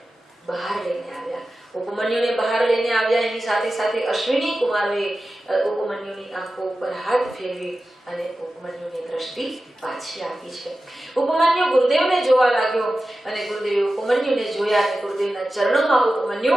બહાર લઈને આવ્યા. ઉપમન્યુને બહાર લઈને આવ્યા. એની સાથે સાથે અશ્વિની કુમારે ઉપમન્યુની આંખો ઉપર હાથ ફેરવી અને ઉપમન્યુની દ્રષ્ટિ પાછી આપી છે. ઉપમન્યુ ગુરુદેવને જોવા લાગ્યો અને ગુરુદેવે ઉપમન્યુને જોયા અને ગુરુદેવના ચરણોમાં ઉપમન્યુ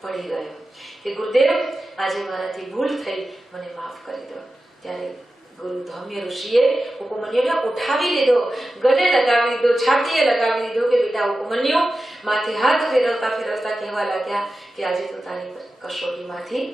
પડી ગયો. કે ગુરુદેવ, આજે મારાથી ભૂલ થઈ, મને માફ કરી દો. ત્યારે ગુરુ ધમ્ય ઋષિએ ઉપમન્યુને ઉઠાવી લીધો, ગળે લગાવી દીધો, છાતીએ લગાવી દીધો કે બેટા ઉપમન્યુ, માથે હાથ ફેરવતા ફેરવતા કહેવા લાગ્યા કે આજે તો તારી કસોટીમાંથી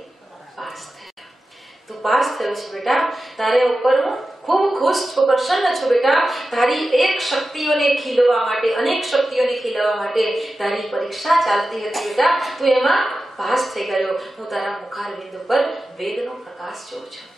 પાસ થયા. તું પાસ થયો છે બેટા. તારે ઉપર હું ખૂબ ખુશ છું, પ્રસન્ન છું બેટા. તારી એક શક્તિઓને ખીલવા માટે, અનેક શક્તિઓને ખીલવા માટે તારી પરીક્ષા ચાલતી હતી બેટા. તું એમાં પાસ થઈ ગયો. હું તારા મુખારબિંદ ઉપર વેદનો પ્રકાશ જોઉં છું.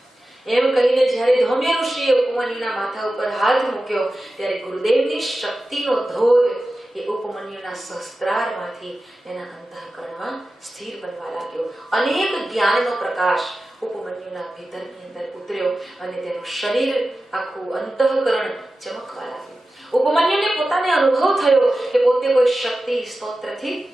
એમ કહીને જ્યારે ધમ્ય ઋષિએ ઉપમન્યુના માથા ઉપર હાથ મૂક્યો, ત્યારે ગુરુદેવની શક્તિનો ધોધ એ ઉપમન્યુના સહસ્ત્રારમાંથી એના અંતઃકરણમાં સ્થિર બનવા લાગ્યો. અનેક જ્ઞાનનો પ્રકાશ ઉપમન્યુના ભીતરની અંદર ઉતર્યો અને તેનું શરીર આખું અંતઃકરણ ચમકવા લાગ્યું. ઉપમન્યુને પોતાને અનુભવ થયો કે પોતે કોઈ શક્તિ સ્તોત્રથી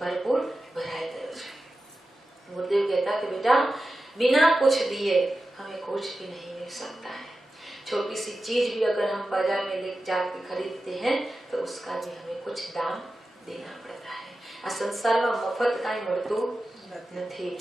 ભરપૂર ભરાઈ ગયો છે. ગુરુદેવ કહેતા કે, બેટા બિના કુછ દિયે हमें कुछ भी नहीं मिल सकता है छोटी सी चीज भी अगर हम बाजार में ले जाके खरीदते हैं तो उसका भी हमें कुछ दाम देना પડતા है આ સંસારમાં મફત કાંઈ મળતું નથી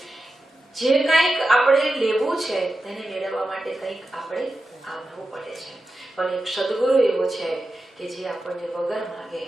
જે કંઈક આપણે લેવું છે તેને મેળવવા માટે કંઈક આપણે આપવું પડે છે પણ એક સદગુરુ એવો છે કે જે આપણને વગર માંગે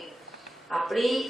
આપણી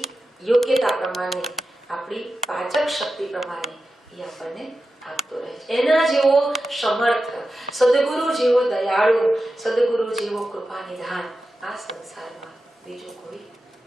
યોગ્યતા પ્રમાણે આપણી પાચક શક્તિ પ્રમાણે એ આપણને આપતો રહે એના જેવો સમર્થ, સદગુરુ જેવો દયાળુ, સદગુરુ જેવો કૃપા નિધાન આ સંસારમાં બીજો કોઈ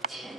છે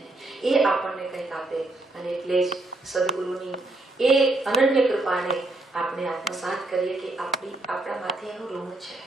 એ આપણને કંઈક આપે અને એટલે જ સદગુરુની એ અનન્ય કૃપાને આપણે આત્મસાત કરીએ કે આપણી, આપણા માથે એનું ઋણ છે.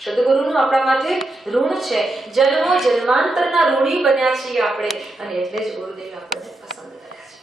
સદગુરુનું આપણા માથે ઋણ છે. જન્મો, જન્માંતરના ઋણી બન્યા છીએ આપણે અને એટલે જ ગુરુદેવ આપણને પસંદ કર્યા છે.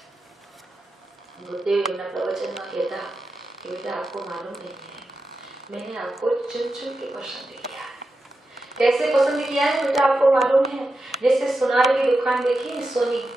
ગુરુદેવ એમના પ્રવચનમાં કહેતા कि बेटा आपको मालूम नहीं है। मैंने आपको चुन चुन के पसंद किया है कैसे पसंद किया है, बेटा, आपको मालूम है? जैसे सुनार की दुकान देखी है, सोनी?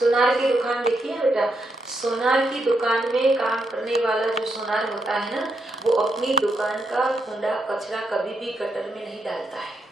सुनार की दुकान देखी है, बेटा? सोनार की दुकान में काम करने वाला जो सोनार होता है ना, वो अपनी दुकान का कूड़ा कचरा कभी भी गटर में नहीं डालता है।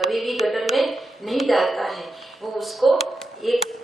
कभी भी गटर में नहीं डालता है। वो उसको एक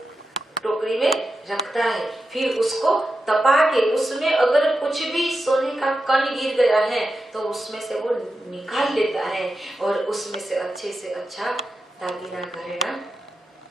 टोकरी में रखता है। फिर उसको तपा के उसमें अगर कुछ भी सोने का कण गिर गया है तो उसमें से वो निकाल लेता है और उसमें से अच्छे से अच्छा दागिना घरेना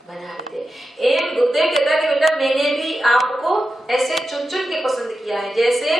बना दे एम गुरुदेव कहता है कि बेटा, मैंने भी आपको ऐसे चुन चुन के पसंद किया है, जैसे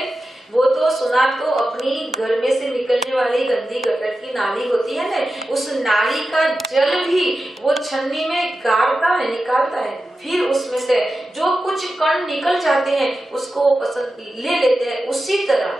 वो तो सुनार तो अपनी घर में से निकलने वाली गंदी गटर की नाली होती है ना, उस नाली का जल भी वो छन्नी में गाड़ता है, निकालता है। फिर उसमें से जो कुछ कण निकल जाते हैं, उसको वो पसंद ले लेते हैं। उसी तरह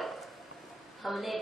हमने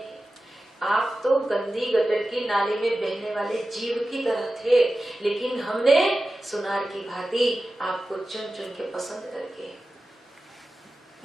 आप तो गंदी गटर की नाली में बहने वाले जीव की तरह थे, लेकिन हमने सुनार की भांति आपको चुन चुन के पसंद करके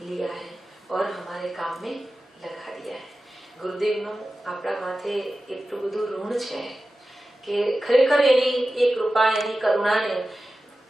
लिया है। और हमारे काम में લખા દિયા હે ગુરુદેવનું આપણા માથે એટલું બધું ઋણ છે કે ખરેખર એની એ કૃપા એની કરુણાને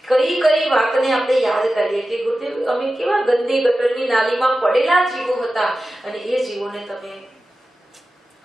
કઈ કઈ વાતને આપણે યાદ કરીએ કે ગુરુદેવ અમે કેવા ગંદી ગટરની નાલીમાં પડેલા જીવો હતા અને એ જીવોને તમે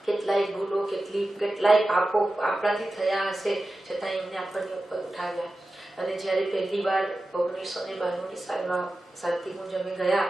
કેટલાય ભૂલો કેટલી કેટલાય પાપો આપણાથી થયા હશે છતાં એમને આપણને ઉપર ઉઠાવ્યા અને જ્યારે પહેલી વાર ઓગણીસો ને બાણુંની સાલમાં શાંતિકુંજ અમે ગયા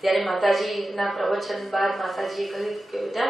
ત્યારે માતાજીના પ્રવચન બાદ માતાજીએ કહ્યું કે બેટા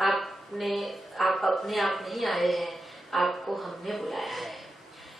आपने आप अपने आप नहीं आए हैं आपको हमने बुलाया है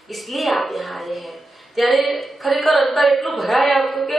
इसलिए आप यहाँ आए हैं ત્યારે ખરેખર અંતર એટલું ભરાય આવતું કે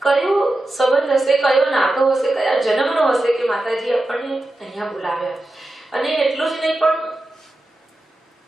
કયો સંબંધ હશે કયો નાતો હશે કયા જન્મનો હશે કે માતાજી આપણને અહીંયા બોલાવ્યા અને એટલું જ નહીં પણ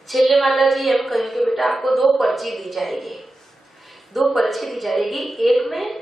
છેલ્લે माताजी एम कहे कि बेटा आपको दो पर्ची दी जाएगी दो पर्ची दी जाएगी एक में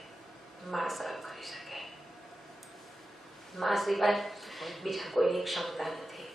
માં સાફ કરી શકે માં સિવાય બીજા કોઈની ક્ષમતા નથી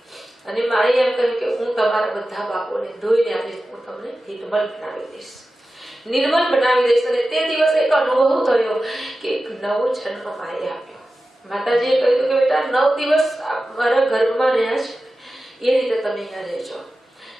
અને મારે એમ કહ્યું કે હું તમારા બધા બાપોને ધોઈને આપીશ હું તમને નિર્મલ બનાવી દઈશ નિર્મલ બનાવી દઈશ અને તે દિવસે એક અનુભવ થયો કે એક નવો જન્મ મારે આપ્યો માતાજીએ કહ્યું કે બેટા નવ દિવસ મારા ઘરમાં રહ્યા છે એ રીતે તમે અહીંયા રહેજો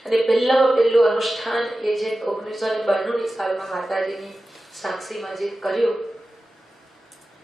અને પહેલામાં પહેલું અનુષ્ઠાન એ જે ઓગણીસો ને બાણુંની સાલમાં માતાજીની સાક્ષીમાં જે કર્યું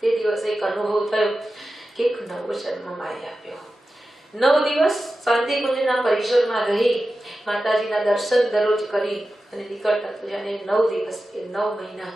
તે દિવસે એક અનુભવ થયો કે એક નવો જન્મ માએ આપ્યો. નવ દિવસ શાંતિકુંજના પરિસરમાં રહી, માતાજીના દર્શન દરરોજ કરી અને નીકળતા તો નવ દિવસ કે નવ મહિના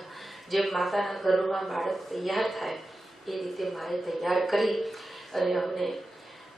જેમ માતાના ગર્ભમાં બાળક તૈયાર થાય, એ રીતે મારે તૈયાર કરી અને અમને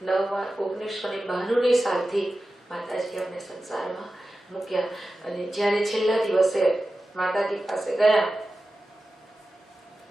નવમાં ઓગણીસો ને બાણુંની સાલથી માતાજી અમને સંસારમાં મૂક્યા. અને જ્યારે છેલ્લા દિવસે માતાજી પાસે ગયા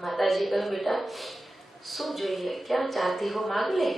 માતાજી કહ્યું બેટા, શું જોઈએ? ક્યાં ચાહતી હો માગ લે?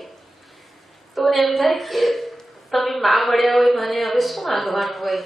તો એમ થાય કે તમે માં મળ્યા હોય, મને હવે શું માંગવાનું હોય?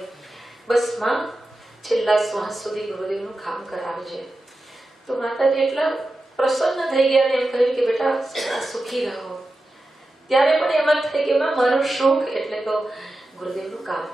બસમાં છેલ્લા શ્વાસ સુધી ગુરુદેવનું કામ કરાવજે. તો માતાજી એટલા પ્રસન્ન થઈ ગયા એમ કહ્યું કે, બેટા સુખી રહો. ત્યારે પણ એમ થાય કે માં મારું શોખ એટલે તો ગુરુદેવનું કામ.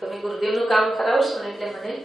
તમે ગુરુદેવનું કામ કરાવશો ને એટલે મને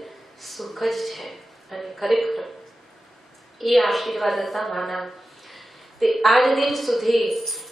સુખ જ છે. અને ખરેખર એ આશીર્વાદ હતા માના. તે આજ દિન સુધી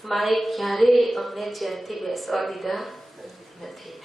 માએ ક્યારેય અમને ચેનથી બેસવા દીધા નથી.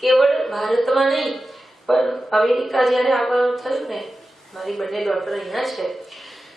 કેવળ ભારતમાં નહીં, પણ અમેરિકા જ્યારે આવવાનું થયું ને, મારી બંને ડોટર અહીંયા છે,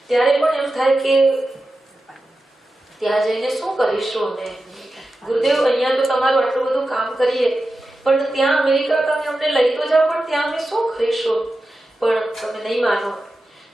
ત્યારે પણ એમ થાય કે ત્યાં જઈને શું કરીશું અમે? ગુરુદેવ, અહીંયા તો તમારું આટલું બધું કામ કરીએ, પણ ત્યાં અમેરિકા તમે અમને લઈ તો જાઓ, પણ ત્યાં અમે શું કરીશું? પણ તમે નહીં માનો.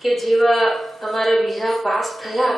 કે જેવા અમારા વિઝા પાસ થયા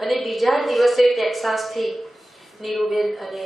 અને બીજા દિવસે ટેક્સાસથી નીરુબેન અને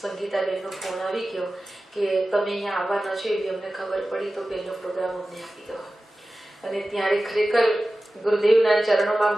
સંગીતાબેનનો ફોન આવી ગયો કે તમે અહીંયા આવવાના છો એવી અમને ખબર પડી તો પહેલો પ્રોગ્રામ અમને આપી દો. અને ત્યારે ખરેખર ગુરુદેવના ચરણોમાં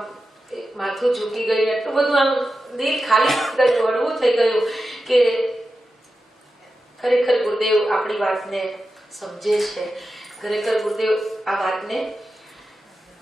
માથું ઝૂકી ગયું, એટલું બધું આમ દિલ ખાલી ગયું, હળવું થઈ ગયું કે ખરેખર ગુરુદેવ આપણી વાતને સમજે છે. ખરેખર ગુરુદેવ આ વાતને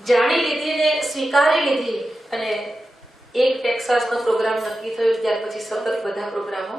જાણી લીધી ને સ્વીકારી લીધી અને એક ટેક્સાસનો પ્રોગ્રામ નક્કી થયો ત્યાર પછી સતત બધા પ્રોગ્રામો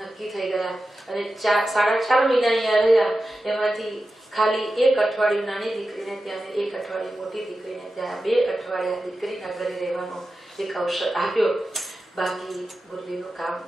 નક્કી થઈ ગયા. અને સાડા ચાર મહિના અહીંયા રહ્યા, એમાંથી ખાલી એક અઠવાડિયું નાની દીકરીને ત્યાં એક અઠવાડિયું મોટી દીકરીને ત્યાં બે અઠવાડિયા દીકરીના ઘરે રહેવાનો એક અવસર આપ્યો. બાકી મુરલીનું કામ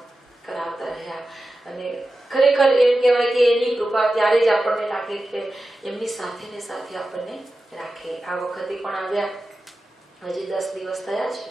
કરાવતા રહ્યા. અને ખરેખર એમ કહેવાય કે એની કૃપા ત્યારે જ આપણને લાગે કે એમની સાથે ને સાથે આપણને રાખે. આ વખતે પણ આવ્યા. હજી દસ દિવસ થયા છે.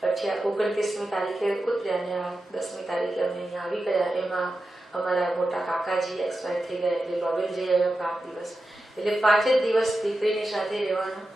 પછી આ ઓગણત્રીસમી તારીખે ઉતર્યા ને દસમી તારીખે અમે અહીંયા આવી ગયા એમાં અમારા મોટા કાકાજી એક્સપાયર થઈ ગયા એટલે જઈ આવ્યા પાંચ દિવસ. એટલે પાંચ જ દિવસ દીકરીની સાથે રહેવાનું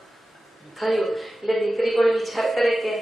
થયું. એટલે દીકરી પણ વિચાર કરે કે,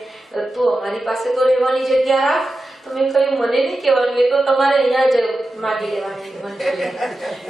તું અમારી પાસે તો રહેવાની જગ્યા રાખ. તો મેં કહ્યું મને નહીં કહેવાનું. એ તો તમારે અહીંયા જ માગી લેવાની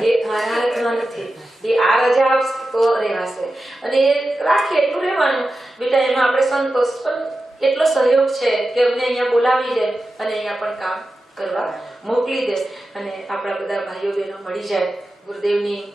એ મારા હાથમાં નથી. એ આ રજા આપશે તો રહેવાશે. અને એ રાખે એટલું રહેવાનું. બેટા, એમાં આપણે સંતોષ. પણ એટલો સહયોગ છે કે અમને અહીંયા બોલાવી દે અને અહીંયા પણ કામ કરવા મોકલી દે. અને આપણા બધા ભાઈઓ બહેનો મળી જાય. ગુરુદેવની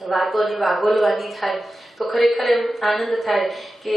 વાતોની વાગોલવાની થાય. તો ખરેખર એમ આનંદ થાય કે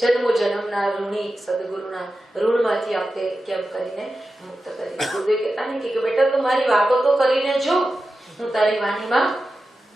જન્મો જન્મના ઋણી સદગુરુના ઋણમાંથી આપણે કેમ કરીને મુક્ત કરી ગુરુદેવ કહેતા ને કે બેટા, તું મારી વાતો તો કરીને જો. હું તારી વાણીમાં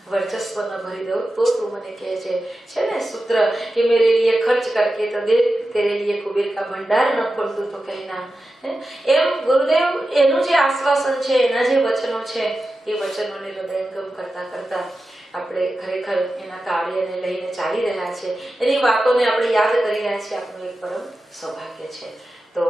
वर्चस्व न भरी दो तो तू મને કહે છે છે ને સૂત્ર કે મેરે लिए खर्च करके तो दे तेरे लिए कुबेर का भंडार न खोल दो तो कहना હે? એમ ગુરુદેવ એનું જે આશ્વાસન છે એના જે વચનો છે એ વચનોને હૃદયંગમ કરતા કરતા આપણે ખરેખર એના કાર્યને લઈને ચાલી રહ્યા છે એની વાતોને આપણે યાદ કરી રહ્યા છીએ આપણું એક પરમ સૌભાગ્ય છે તો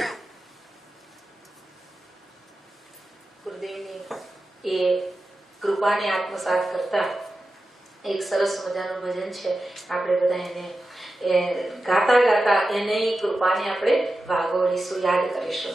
ગુરુદેવની એ કૃપાને આત્મસાત કરતા એક સરસ મજાનું ભજન છે. આપણે બધા એને એ ગાતા ગાતા એને કૃપાને આપણે વાગોળીશું યાદ કરીશું.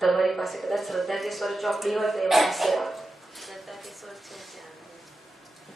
તમારી પાસે કદાચ શ્રદ્ધા કેશ્વર ચોપડી હોય તો એ પાસે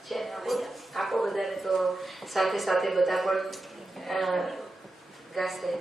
છે ને આપો- આપો બધાને તો સાથે સાથે બધા પણ ગાશે. ગાશે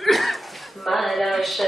મારા महाराष्ट्र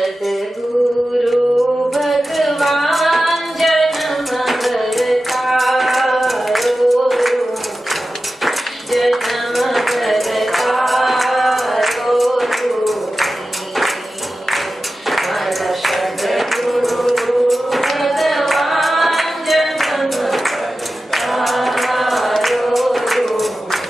गुरु भगवान्।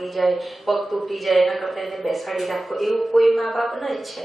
વાગી જાય, પગ તૂટી જાય, એના કરતા એને બેસાડી રાખો. એવું કોઈ મા બાપ ન ઈચ્છે.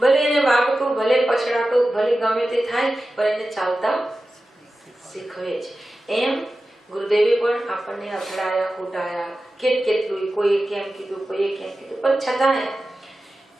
ભલે એને વાગતું ભલે પછડાતું ભલે ગમે તે થાય, પણ એને ચાલતા શીખવે જ એમ ગુરુદેવે પણ આપણને અથડાયા કૂટાયા કેટ કેટલું કોઈએ કેમ કીધું કોઈએ કેમ કીધું. પણ છતાંય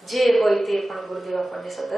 જે હોય તે પણ ગુરુદેવ આપણને સતત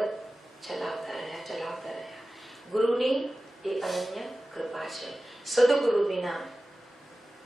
ચલાવતા રહ્યા ચલાવતા રહ્યા. ગુરુની એ અનન્ય કૃપા છે. સદગુરુ વિના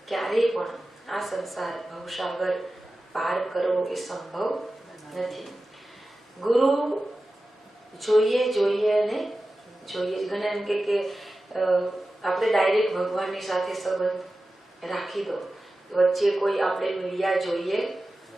ક્યારેય પણ આ સંસાર ભવસાગર પાર કરવો એ સંભવ નથી. ગુરુ જોઈએ જોઈએ અને જોઈએ. ઘણા એમ કે કે આપણે ડાયરેક્ટ ભગવાનની સાથે સંબંધ રાખી દો. વચ્ચે કોઈ આપણે મીડિયા જોઈએ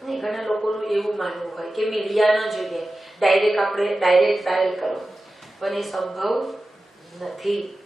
નહીં ઘણા લોકોનું એવું માનવું હોય કે મીડિયા ન જોઈએ. ડાયરેક્ટ આપણે ડાયરેક્ટ ડાયલ કરો. પણ એ સંભવ નથી.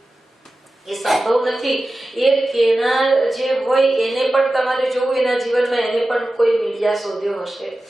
એ સંભવ નથી. એ કેનાર જે હોય એને પણ તમારે જોવું એના જીવનમાં એને પણ કોઈ મીડિયા શોધ્યો હશે.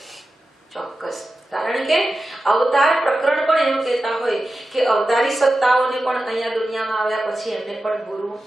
ચોક્કસ. કારણ કે અવતાર પ્રકરણ પણ એવું કહેતા હોય કે અવતારી સત્તાઓને પણ અહીંયા દુનિયામાં આવ્યા પછી એમને પણ ગુરુ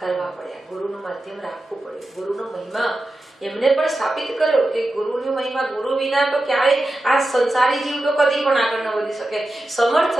કરવા પડ્યા. ગુરુનું માધ્યમ રાખવું પડ્યું. ગુરુનો મહિમા એમને પણ સ્થાપિત કર્યો કે ગુરુની મહિમા ગુરુ વિના તો ક્યારેય આ સંસારી જીવ તો કદી પણ આગળ ન વધી શકે. સમર્થ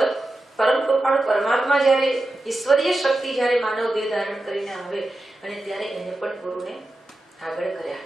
પરમ પણ પરમાત્મા જ્યારે ઈશ્વરીય શક્તિ જ્યારે માનવ દેહ ધારણ કરીને આવે અને ત્યારે એને પણ ગુરુને આગળ કર્યા.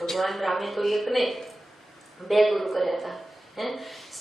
ભગવાન રામે તો એક ને બે ગુરુ કર્યા હતા, હે?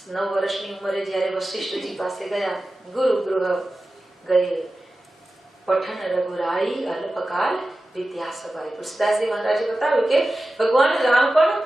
નવ વર્ષની ઉંમરે જ્યારે વશિષ્ઠજી પાસે ગયા, ગુરુ ગૃહ ગયે. પઠન રઘુરાઈ અલ્પકાલ વિદ્યા સભાએ તુલસીદાસજી મહારાજે બતાવ્યું કે ભગવાન રામ પણ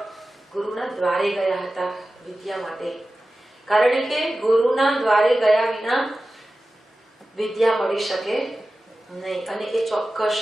ગુરુના દ્વારે ગયા હતા વિદ્યા માટે. કારણ કે ગુરુના દ્વારે ગયા વિના વિદ્યા મળી શકે નહીં. અને એ ચોક્કસ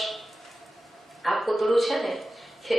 આ પૂતળું છે ને,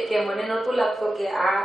કે મને નહોતું લાગતું કે આ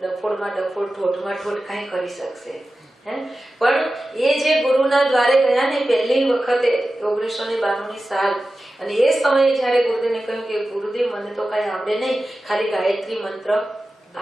ડફોડમાં ડફોડ ઠોઠમાં ઠોઠ કાંઈ કરી શકશે. પણ એ જે ગુરુના દ્વારે ગયા ને પહેલી વખતે ઓગણીસો ને બાણુંની સાલ, અને એ સમયે જ્યારે ગુરુદેવને કહ્યું કે ગુરુદેવ, મને તો કાંઈ આવડે નહીં, ખાલી ગાયત્રી મંત્ર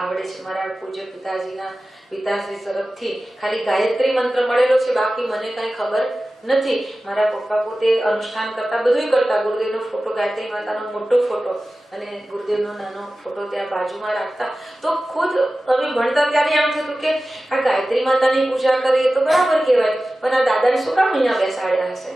આવડે છે મારા પૂજ્ય પિતાજીના પિતાશ્રી તરફથી. ખાલી ગાયત્રી મંત્ર મળેલો છે, બાકી મને કાંઈ ખબર નથી. મારા પપ્પા પોતે અનુષ્ઠાન કરતા બધું કરતા. ગુરુદેવનો ફોટો, ગાયત્રી માતાનો મોટો ફોટો અને ગુરુદેવનો નાનો ફોટો ત્યાં બાજુમાં રાખતા. તો ખુદ અમે ભણતા ત્યારે એમ થતું કે આ ગાયત્રી માતાની પૂજા કરીએ તો બરાબર કહેવાય, પણ આ દાદાને શું કામ અહીંયા બેસાડ્યા હશે?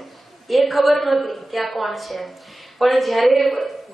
એ ખબર નથી કે આ કોણ છે. પણ જ્યારે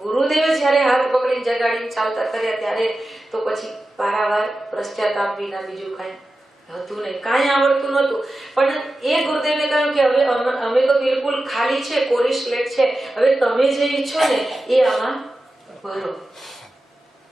ગુરુદેવે જ્યારે હાથ પકડીને જગાડી ચાલતા કર્યા ત્યારે તો પછી પારાવાર પશ્ચાતાપ વિના બીજું કાંઈ હતું નહીં. કાંઈ આવડતું નહોતું. પણ એ ગુરુદેવને કહ્યું કે હવે અમે તો બિલકુલ ખાલી છે, કોરી સ્લેટ છે. હવે તમે જે ઈચ્છો ને એ આમાં ભરો.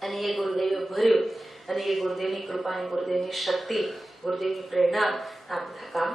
અને એ ગુરુદેવે ભર્યું. અને એ ગુરુદેવની કૃપાની ગુરુદેવની શક્તિ, ગુરુદેવની પ્રેરણા આ બધા કામ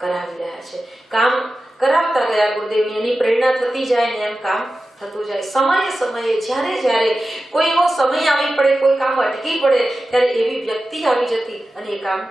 કરાવી રહ્યા છે. કામ કરાવતા ગયા ગુરુદેવની એની પ્રેરણા થતી જાય ને એમ કામ થતું જાય. સમયે સમયે જ્યારે જ્યારે કોઈ એવો સમય આવી પડે કોઈ કામ અટકી પડે ત્યારે એવી વ્યક્તિ આવી જતી અને એ કામ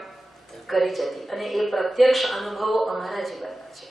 કરી જતી. અને એ પ્રત્યક્ષ અનુભવો અમારા જીવનમાં છે.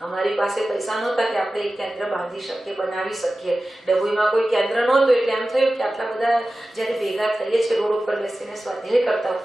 અમારી પાસે પૈસા નહોતા કે આપણે એક કેન્દ્ર બાંધી શકીએ બનાવી શકીએ. ડભોઈમાં કોઈ કેન્દ્ર નહોતું એટલે એમ થયું કે આટલા બધા જ્યારે ભેગા થઈએ છીએ રોડ ઉપર બેસીને સ્વાધ્યાય કરતા હોય,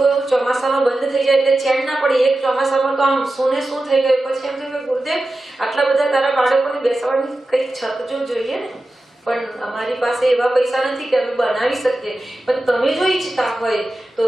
તો ચોમાસામાં બંધ થઈ જાય એટલે ચેન ના પડે. એક ચોમાસામાં તો આમ શું શું થઈ ગયું. પછી એમ થયું ગુરુદેવ, આટલા બધા તારા બાળકોને બેસવાની કંઈક છત જો જોઈએ ને? પણ અમારી પાસે એવા પૈસા નથી કે અમે બનાવી શકીએ. પણ તમે જો ઈચ્છતા હોય તો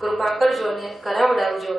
કૃપા કરજો ને કરાવડાવજો.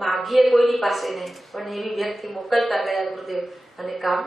માગીએ કોઈની પાસે નહીં પણ એવી વ્યક્તિ મોકલતા ગયા ગુરુદેવ. અને કામ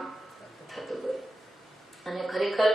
થતું ગયું. અને ખરેખર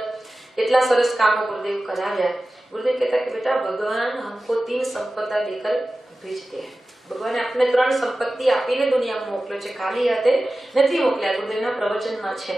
એટલા સરસ કામો ગુરુદેવ કરાવ્યા. ગુરુદેવ કહેતા કે બેટા ભગવાન हमको तीन संपदा लेकर भेजते हैं ભગવાને આપણે ત્રણ સંપત્તિ આપીને દુનિયામાં મોકલ્યો છે ખાલી હાથે નથી મોકલ્યા ગુરુદેવના પ્રવચનમાં છે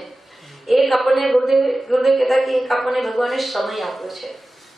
એક આપણને ગુરુદેવ ગુરુદેવ કહેતા કે એક આપણને ભગવાને સમય આપ્યો છે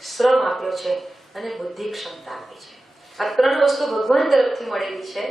શ્રમ આપ્યો છે અને બુદ્ધિ ક્ષમતા આપી છે આ ત્રણ વસ્તુ ભગવાન તરફથી મળેલી છે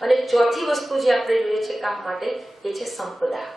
અને ચોથી વસ્તુ જે આપણે જોઈએ છે કામ માટે એ છે સંપદા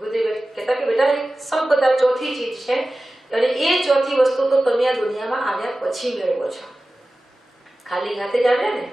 ગુરુદેવ કહેતા કે બેટા એક સંપદા ચોથી ચીજ છે અને એ ચોથી વસ્તુ તો તમે આ દુનિયામાં આવ્યા પછી મેળવો છો ખાલી હાથે જ આવ્યા ને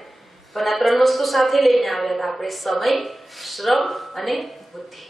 પણ આ ત્રણ વસ્તુ સાથે લઈને આવ્યા હતા આપણે સમય શ્રમ અને બુદ્ધિ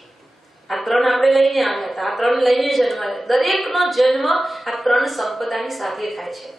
આ ત્રણ આપણે લઈને આવ્યા હતા આ ત્રણ લઈને જન્મ દરેકનો જન્મ આ ત્રણ સંપદાની સાથે થાય છે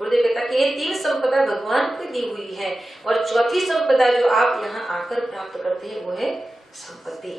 गुरुदेव कहता कि ये तीन संपदा भगवान को दी हुई है और चौथी संपदा जो आप यहाँ आकर प्राप्त करते हैं वो है संपत्ति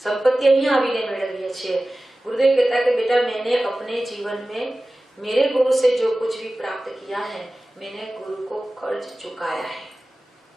संपत्ति અહીંયા આવીને મેળવીએ છીએ गुरुदेव कहता कि बेटा मैंने अपने जीवन में मेरे गुरु से जो कुछ भी प्राप्त किया है मैंने गुरु को कर्ज चुकाया है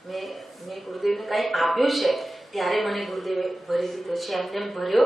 મેં મેં ગુરુદેવને કાંઈ આપ્યું છે ત્યારે મને ગુરુદેવે ભરી દીધો છે એમને એમ ભર્યો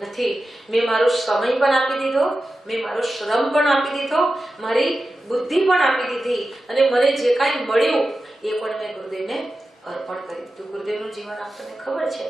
નથી મેં મારો સમય પણ આપી દીધો મેં મારો શ્રમ પણ આપી દીધો મારી બુદ્ધિ પણ આપી દીધી અને મને જે કાંઈ મળ્યું એ પણ મેં ગુરુદેવને અર્પણ કરી દીધું ગુરુદેવનું જીવન આપણને ખબર છે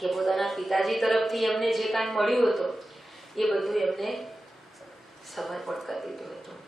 કે પોતાના પિતાજી તરફથી એમને જે કાંઈ મળ્યું હતું એ બધું એમને સમર્પણ કરી દીધું હતું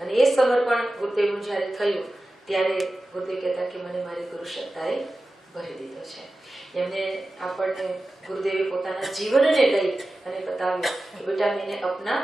અને એ સમર્પણ ગુરુદેવનું જ્યારે થયું ત્યારે ગુરુદેવ કહેતા કે મને મારી ગુરુ સત્તાએ ભરી દીધો છે એમને આપણને ગુરુદેવે પોતાના જીવનને લઈ અને બતાવ્યું કે બેટા मैंने अपना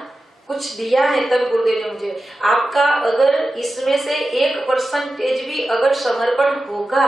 कुछ दिया है तब गुरुदेव ने मुझे आपका अगर इसमें से एक परसेंटेज भी अगर समर्पण होगा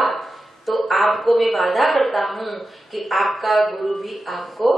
तो आपको मैं वादा करता हूँ कि आपका गुरु भी आपको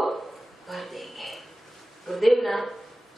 भर देंगे ગુરુદેવના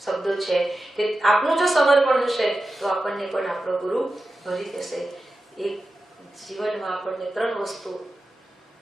શબ્દો છે કે આપનું જો સમર્પણ હશે તો આપણને પણ આપણો ગુરુ ભરી દેશે એક જીવનમાં આપણને ત્રણ વસ્તુ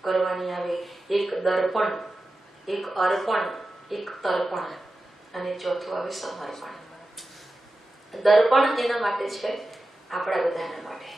કરવાની આવે એક દર્પણ એક અર્પણ એક તર્પણ અને ચોથું આવે સમર્પણ દર્પણ એના માટે છે આપણા બધાના માટે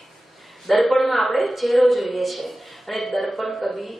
દર્પણમાં આપણે ચહેરો જોઈએ છે. અને દર્પણ કદી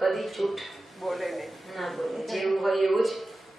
કદી જૂઠ બોલે નહીં ના બોલે. જેવું હોય એવું જ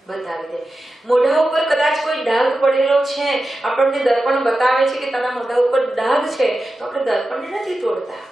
બતાવી દે મોઢા ઉપર કદાચ કોઈ ડાઘ પડેલો છે. આપણને દર્પણ બતાવે છે કે તારા મોઢા ઉપર ડાઘ છે તો આપણે દર્પણને નથી તોડતા.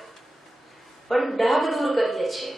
પણ ડાઘ દૂર કરીએ છીએ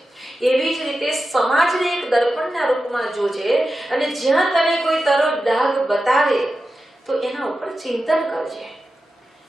એવી જ રીતે સમાજને એક દર્પણના રૂપમાં જોજે અને જ્યાં તને કોઈ તારો ડાઘ બતાવે તો એના ઉપર ચિંતન કરજે.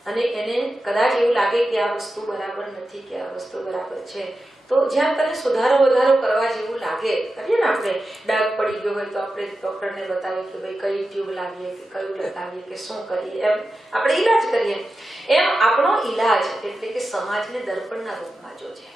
અને એને કદાચ એવું લાગે કે આ વસ્તુ બરાબર નથી, કે આ વસ્તુ બરાબર છે. તો જ્યાં તને સુધારો વધારો કરવા જેવું લાગે, કરીએ ને આપણે, ડાઘ પડી ગયો હોય તો આપણે ડૉક્ટરને બતાવીએ કે ભાઈ કઈ ટ્યુબ લાવીએ, કે કયું લગાવીએ, કે શું કરીએ, એમ આપણે ઈલાજ કરીએ. એમ આપણો ઈલાજ એટલે કે સમાજને દર્પણના રૂપમાં જોજે.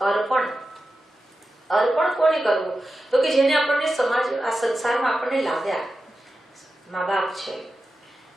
અર્પણ. અર્પણ કોને કરવું? તો કે જેને આપણને સમાજ, આ સંસારમાં આપણને લાવ્યા. મા બાપ છે,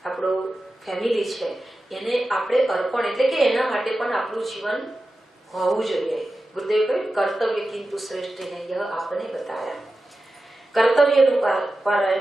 આપણો ફેમિલી છે. એને આપણે અર્પણ એટલે કે એના માટે પણ આપણું જીવન હોવું જોઈએ. ગુરુદેવ કહ્યું કર્તવ્ય કિંતુ શ્રેષ્ઠ હે યહ આપને બતાયા. કર્તવ્યનું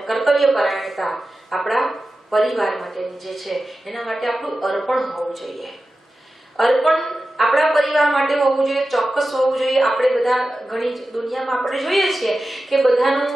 કર્તવ્ય પરાયણતા આપણા પરિવાર માટેની જે છે, એના માટે આપણું અર્પણ હોવું જોઈએ. અર્પણ આપણા પરિવાર માટે હોવું જોઈએ, ચોક્કસ હોવું જોઈએ. આપણે બધા ઘણી દુનિયામાં આપણે જોઈએ છીએ કે બધાનું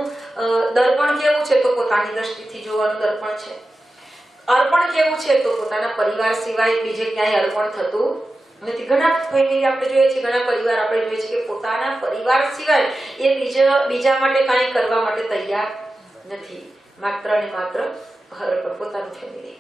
દર્પણ કેવું છે? તો પોતાની દ્રષ્ટિથી જોવાનું દર્પણ છે. અર્પણ કેવું છે તો પોતાના પરિવાર સિવાય બીજે ક્યાંય અર્પણ થતું નથી. ઘણા ફેમિલી આપણે જોઈએ છીએ, ઘણા પરિવાર આપણે જોઈએ છીએ કે પોતાના પરિવાર સિવાય એ બીજા બીજા માટે કાંઈ કરવા માટે તૈયાર નથી. માત્ર ને માત્ર અર્પણ પોતાનું ફેમિલી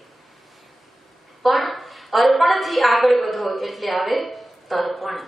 પણ અર્પણથી આગળ વધો એટલે આવે તર્પણ.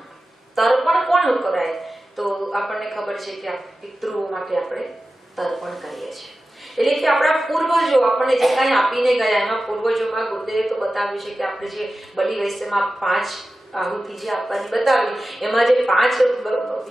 તર્પણ કોણ કરાય? તો આપણને ખબર છે કે પિતૃઓ માટે આપણે તર્પણ કરીએ છીએ. એટલે કે આપણા પૂર્વજો આપણને જે કાંઈ આપીને ગયા, એમાં પૂર્વજોમાં ગુરુદેવે તો બતાવ્યું છે કે આપણે જે બલિ વૈશ્યમાં પાંચ આહુતિ જે આપવાની બતાવી, એમાં જે પાંચ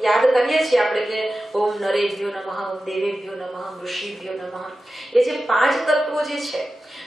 યાદ કરીએ છીએ આપણે કે ઓમ નરેભ્યો નમઃ, ઓમ દેવેભ્યો નમઃ ઋષિભ્યો નમઃ. એ જે પાંચ તત્વો જે છે,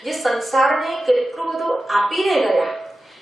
જે સંસારને કેટલું બધું આપીને ગયા,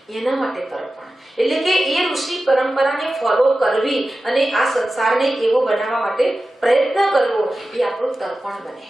એના માટે તર્પણ. એટલે કે એ ઋષિ પરંપરાને ફોલો કરવી અને આ સંસારને એવો બનાવવા માટે પ્રયત્ન કરવો, એ આપણું તર્પણ બને.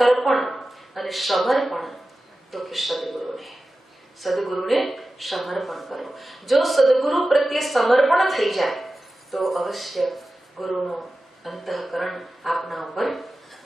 તર્પણ અને સમર્પણ તો કે સદગુરુને. સદગુરુને સમર્પણ કરો. જો સદગુરુ પ્રત્યે સમર્પણ થઈ જાય, તો અવશ્ય ગુરુનો અંતઃકરણ આપના ઉપર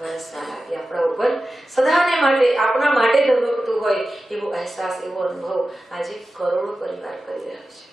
વરસવા લાગે આપણા ઉપર સદાને માટે, આપણા માટે ધબકતું હોય એવો અહેસાસ, એવો અનુભવ આજે કરોડો પરિવાર કરી રહ્યો છે.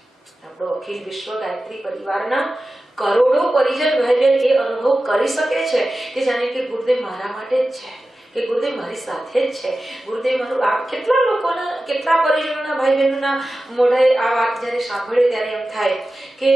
આપણો અખિલ વિશ્વ ગાયત્રી પરિવારના કરોડો પરિજન ભાઈ એ અનુભવ કરી શકે છે કે જાણે કે ગુરુદેવ મારા માટે જ છે. કે ગુરુદેવ મારી સાથે જ છે. ગુરુદેવ મારું આ કેટલા લોકોના, કેટલા પરિજનોના ભાઈ બહેનોના મોઢે આ વાત જ્યારે સાંભળે ત્યારે એમ થાય કે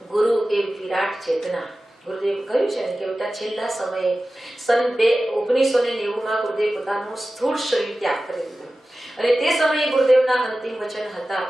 ગુરુ એ વિરાટ ચેતના. ગુરુદેવ કહ્યું છે કે બેટા છેલ્લા સમયે સન બે ઓગણીસો ને નેવુંમાં ગુરુદેવ પોતાનું સ્થૂળ શરીર ત્યાગ કરી દીધું. અને તે સમયે ગુરુદેવના અંતિમ વચન હતા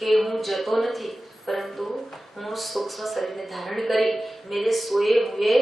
કે હું જતો નથી, પરંતુ હું સૂક્ષ્મ શરીરને ધારણ કરી, મેરે સોએ હુએ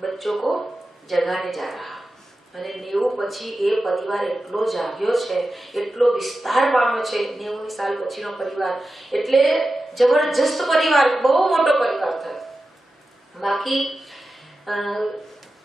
બચ્ચો કો જગાને જા રહા. અને નેવું પછી એ પરિવાર એટલો જાગ્યો છે, એટલો વિસ્તાર પામ્યો છે નેવું સાલ પછીનો પરિવાર. એટલે જબરજસ્ત પરિવાર, બહુ મોટો પરિવાર થયો. બાકી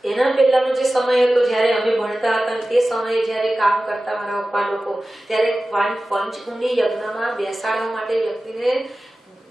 એના પહેલાનો જે સમય હતો જ્યારે અમે ભણતા હતા, તે સમયે જ્યારે કામ કરતા મારા પપ્પા લોકો, ત્યારે પંચ- પંચકુંડી યજ્ઞમાં બેસાડવા માટે વ્યક્તિને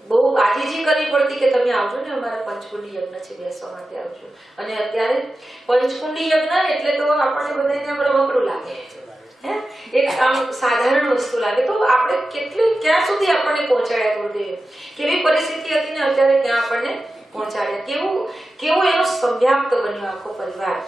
બહુ આજીજી કરવી પડતી કે તમે આવજો ને અમારા પંચકુંડી યજ્ઞ છે, બેસવા માટે આવજો. અને અત્યારે પંચકુંડી યજ્ઞ એટલે તો આપણને બધાને આમ રમકડું લાગે. હે? એક આમ સાધારણ વસ્તુ લાગે. તો આપણે કેટલી, ક્યાં સુધી આપણને પહોંચાડ્યા ગુરુદેવે? કેવી પરિસ્થિતિ હતી ને અત્યારે ત્યાં આપણને પહોંચાડ્યા. કેવું કેવું એનો સંવ્યાપ્ત બન્યો આખો પરિવાર.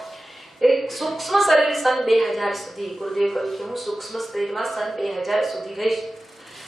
એક સૂક્ષ્મ શરીર સન બે હજાર સુધી. ગુરુદેવ કહ્યું કે હું સૂક્ષ્મ શરીરમાં સન બે હજાર સુધી રહીશ.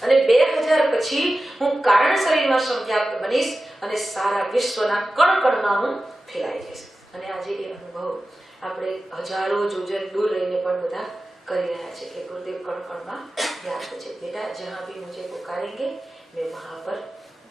અને બે હજાર પછી હું કારણ શરીરમાં સંખ્યાપ્ત બનીશ અને સારા વિશ્વના કણકણમાં હું ફેલાઈ જઈશ. અને આજે એ અનુભવ આપણે હજારો જોજન દૂર રહીને પણ બધા કરી રહ્યા છે કે ગુરુદેવ કણકણમાં વ્યાપ્ત છે. બેટા, જ્યાં બી મુજે પુકારેંગે, મેં વહાં પર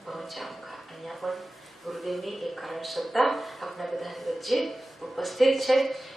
પહોંચાઉંગા અહીંયા પણ ગુરુદેવની એ કારણ સત્તા આપણા બધા વચ્ચે ઉપસ્થિત છે.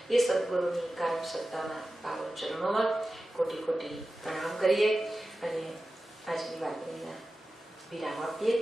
એ સદગુરુની કારણ સત્તાના પાવન ચરણોમાં કોટી કોટી પ્રણામ કરીએ અને આજની વાતને વિરામ આપીએ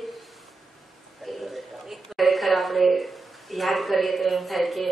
ખરેખર આપણે યાદ કરીએ તો એમ થાય કે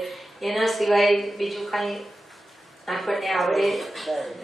એના સિવાય બીજું કાંઈ આપણને આવડે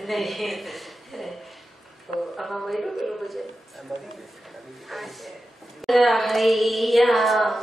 નહીં તો આમાં મળ્યું પેલું ભજન હૈયામાં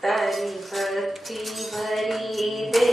તારી ભક્તિ ભરી દે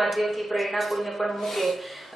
માધ્યમથી પ્રેરણા કોઈને પણ મૂકે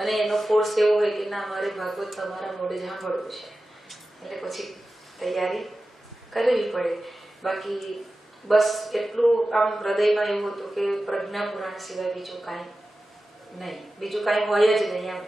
અને એનો ફોર્સ એવો હોય કે, ના, મારે ભાગવત તમારા મોઢે સાંભળવું છે. એટલે પછી તૈયારી કરવી પડે. બાકી બસ એટલું આમ હૃદયમાં એવું હતું કે પ્રજ્ઞા પુરાણ સિવાય બીજું કાંઈ નહીં. બીજું કાંઈ હોય જ નહીં એમ.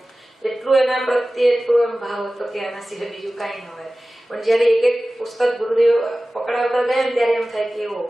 એટલું એના પ્રત્યે એટલો એમ ભાવ હતો કે આના સિવાય બીજું કાંઈ ન હોય. પણ જ્યારે એક એક પુસ્તક ગુરુદેવ પકડાવતા ગયા ત્યારે એમ થાય કે એવો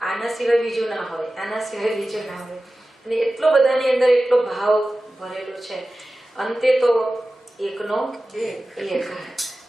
આના સિવાય બીજું ના હોય, આના સિવાય બીજું ના હોય. અને એટલો બધાની અંદર એટલો ભાવ ભરેલો છે. અંતે તો એકનો એક.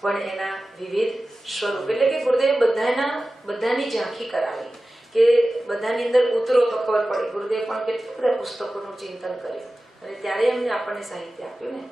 પણ એના વિવિધ સ્વરૂપ. એટલે કે ગુરુદેવે બધાના બધાની ઝાંખી કરાવી. કે બધાની અંદર ઉતરો તો ખબર પડે. ગુરુદેવ પણ કેટલા બધા પુસ્તકોનું ચિંતન કર્યું. અને ત્યારે એમને આપણને સાહિત્ય આપ્યું ને.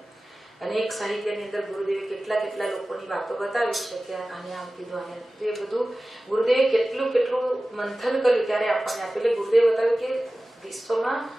અને એક સાહિત્યની અંદર ગુરુદેવે કેટલા કેટલા લોકોની વાતો બતાવી છે કે આને આમ કીધું આને એ બધું ગુરુદેવે કેટલું કેટલું મંથન કર્યું ત્યારે આપણને આપે એટલે ગુરુદેવ બતાવ્યું કે વિશ્વમાં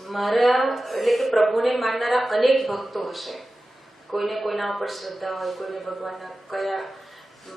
મારા, એટલે કે પ્રભુને માનનારા અનેક ભક્તો હશે. કોઈને કોઈના ઉપર શ્રદ્ધા હોય, કોઈને ભગવાનના કયા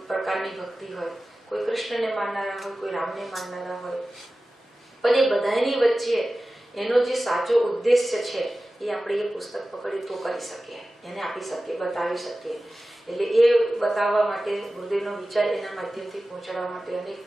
પ્રકારની ભક્તિ હોય, કોઈ કૃષ્ણને માનનારા હોય, કોઈ રામને માનનારા હોય. પણ એ બધાની વચ્ચે એનો જે સાચો ઉદ્દેશ્ય છે, એ આપણે એ પુસ્તક પકડી તો કરી શકીએ, એને આપી શકીએ, બતાવી શકીએ. એટલે એ બતાવવા માટે, ગુરુદેવનો વિચાર એના માધ્યમથી પહોંચાડવા માટે અનેક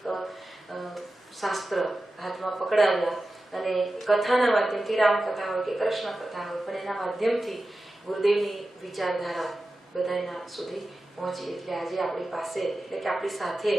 શાસ્ત્ર હાથમાં પકડાવ્યા અને કથાના માધ્યમથી રામકથા હોય કે કૃષ્ણ કથા હોય, પણ એના માધ્યમથી ગુરુદેવની વિચારધારા બધાના સુધી પહોંચી. એટલે આજે આપણી પાસે, એટલે કે આપણી સાથે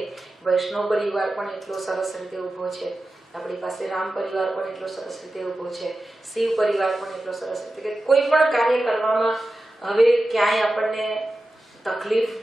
વૈષ્ણવ પરિવાર પણ એટલો સરસ રીતે ઊભો છે. આપણી પાસે રામ પરિવાર પણ એટલો સરસ રીતે ઊભો છે. શિવ પરિવાર પણ એટલો સરસ રીતે કે કોઈ પણ કાર્ય કરવામાં હવે ક્યાંય આપણને તકલીફ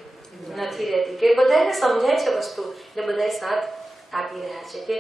નથી રહેતી. કે બધાને સમજાય છે વસ્તુ, એટલે બધાએ સાથ આપી રહ્યા છે કે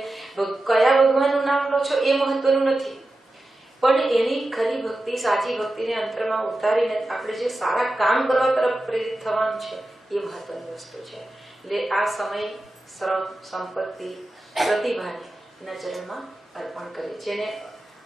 કયા ભગવાનનું નામ લો છો એ મહત્વનું નથી. પણ એની ખરી ભક્તિ, સાચી ભક્તિને અંતરમાં ઉતારીને આપણે જે સારા કામ કરવા તરફ પ્રેરિત થવાનું છે, એ મહત્વની વસ્તુ છે. એટલે આ સમય શ્રમ, સંપત્તિ, પ્રતિભાને એના ચરણમાં અર્પણ કરી જેને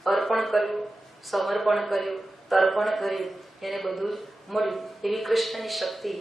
અર્પણ કર્યું, સમર્પણ કર્યું, તર્પણ કર્યું એને બધું જ મળ્યું, એવી કૃષ્ણની શક્તિ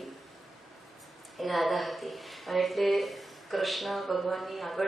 એ રાધા હતી. અને એટલે કૃષ્ણ ભગવાનની આગળ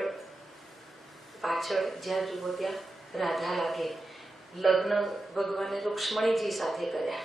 પાછળ જ્યાં જુઓ ત્યાં રાધા લાગે. લગ્ન ભગવાને રૂક્ષ્મણીજી સાથે કર્યા.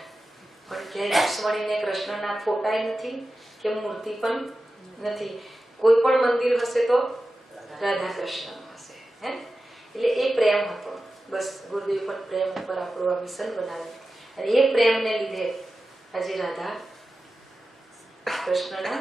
પણ ક્યાંય રૂક્ષ્મણીને કૃષ્ણના ફોટાય નથી કે મૂર્તિ પણ નથી. કોઈ પણ મંદિર હશે તો રાધા કૃષ્ણ હશે, હે? એટલે એ પ્રેમ હતો. બસ ગુરુદેવ પણ પ્રેમ ઉપર આપણું આ મિશન બનાવે અને એ પ્રેમને લીધે આજે રાધા કૃષ્ણના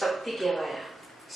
શક્તિ કહેવાયા.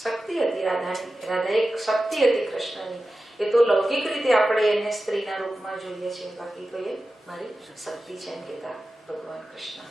શક્તિ હતી રાધાની રાધા એક શક્તિ હતી કૃષ્ણની. એ તો લૌકિક રીતે આપણે એને સ્ત્રીના રૂપમાં જોઈએ છીએ બાકી એ મારી શક્તિ છે એમ કહેતા ભગવાન કૃષ્ણ.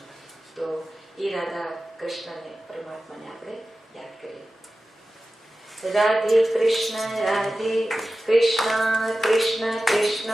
તો એ રાધા કૃષ્ણને, પરમાત્માને આપણે યાદ કરીએ. રાધે કૃષ્ણ રાધે કૃષ્ણ કૃષ્ણ કૃષ્ણ.